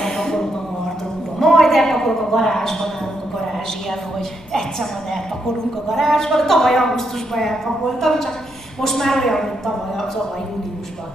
elpakolok a gardróba, majd elpakolok a garázsban, nálunk a garázs ilyen, hogy egyszer majd elpakolunk a garázsban. Tavaly augusztusban elpakoltam, csak most már olyan, mint tavaly, tavaly júniusban.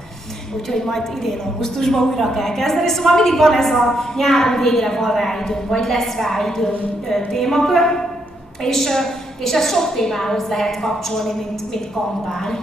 Úgyhogy majd idén augusztusban újra kell kezdeni. Szóval mindig van ez a nyáron végre van rá időm, vagy lesz rá időm témakör. És és ezt sok témához lehet kapcsolni, mint, mint kampány,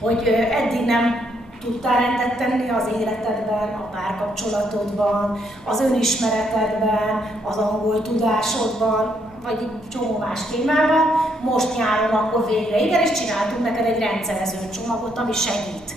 hogy eddig nem tudtál rendet tenni az életedben, a párkapcsolatodban, az önismeretedben, az angol tudásodban, vagy egy csomó más témában. Most nyáron akkor végre igen, és csináltunk neked egy rendszerező csomagot, ami segít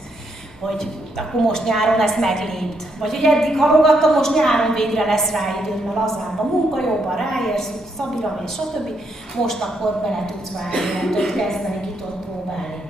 hogy akkor most nyáron ezt meglépd. Vagy hogy eddig halogattam, most nyáron végre lesz rá időd, mert lazán a munka, jobban ráérsz, szabira és stb. Most akkor bele tudsz válni, tudsz kezdeni, ki tudod próbálni.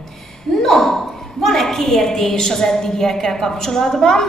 No, van-e kérdés az eddigiekkel kapcsolatban?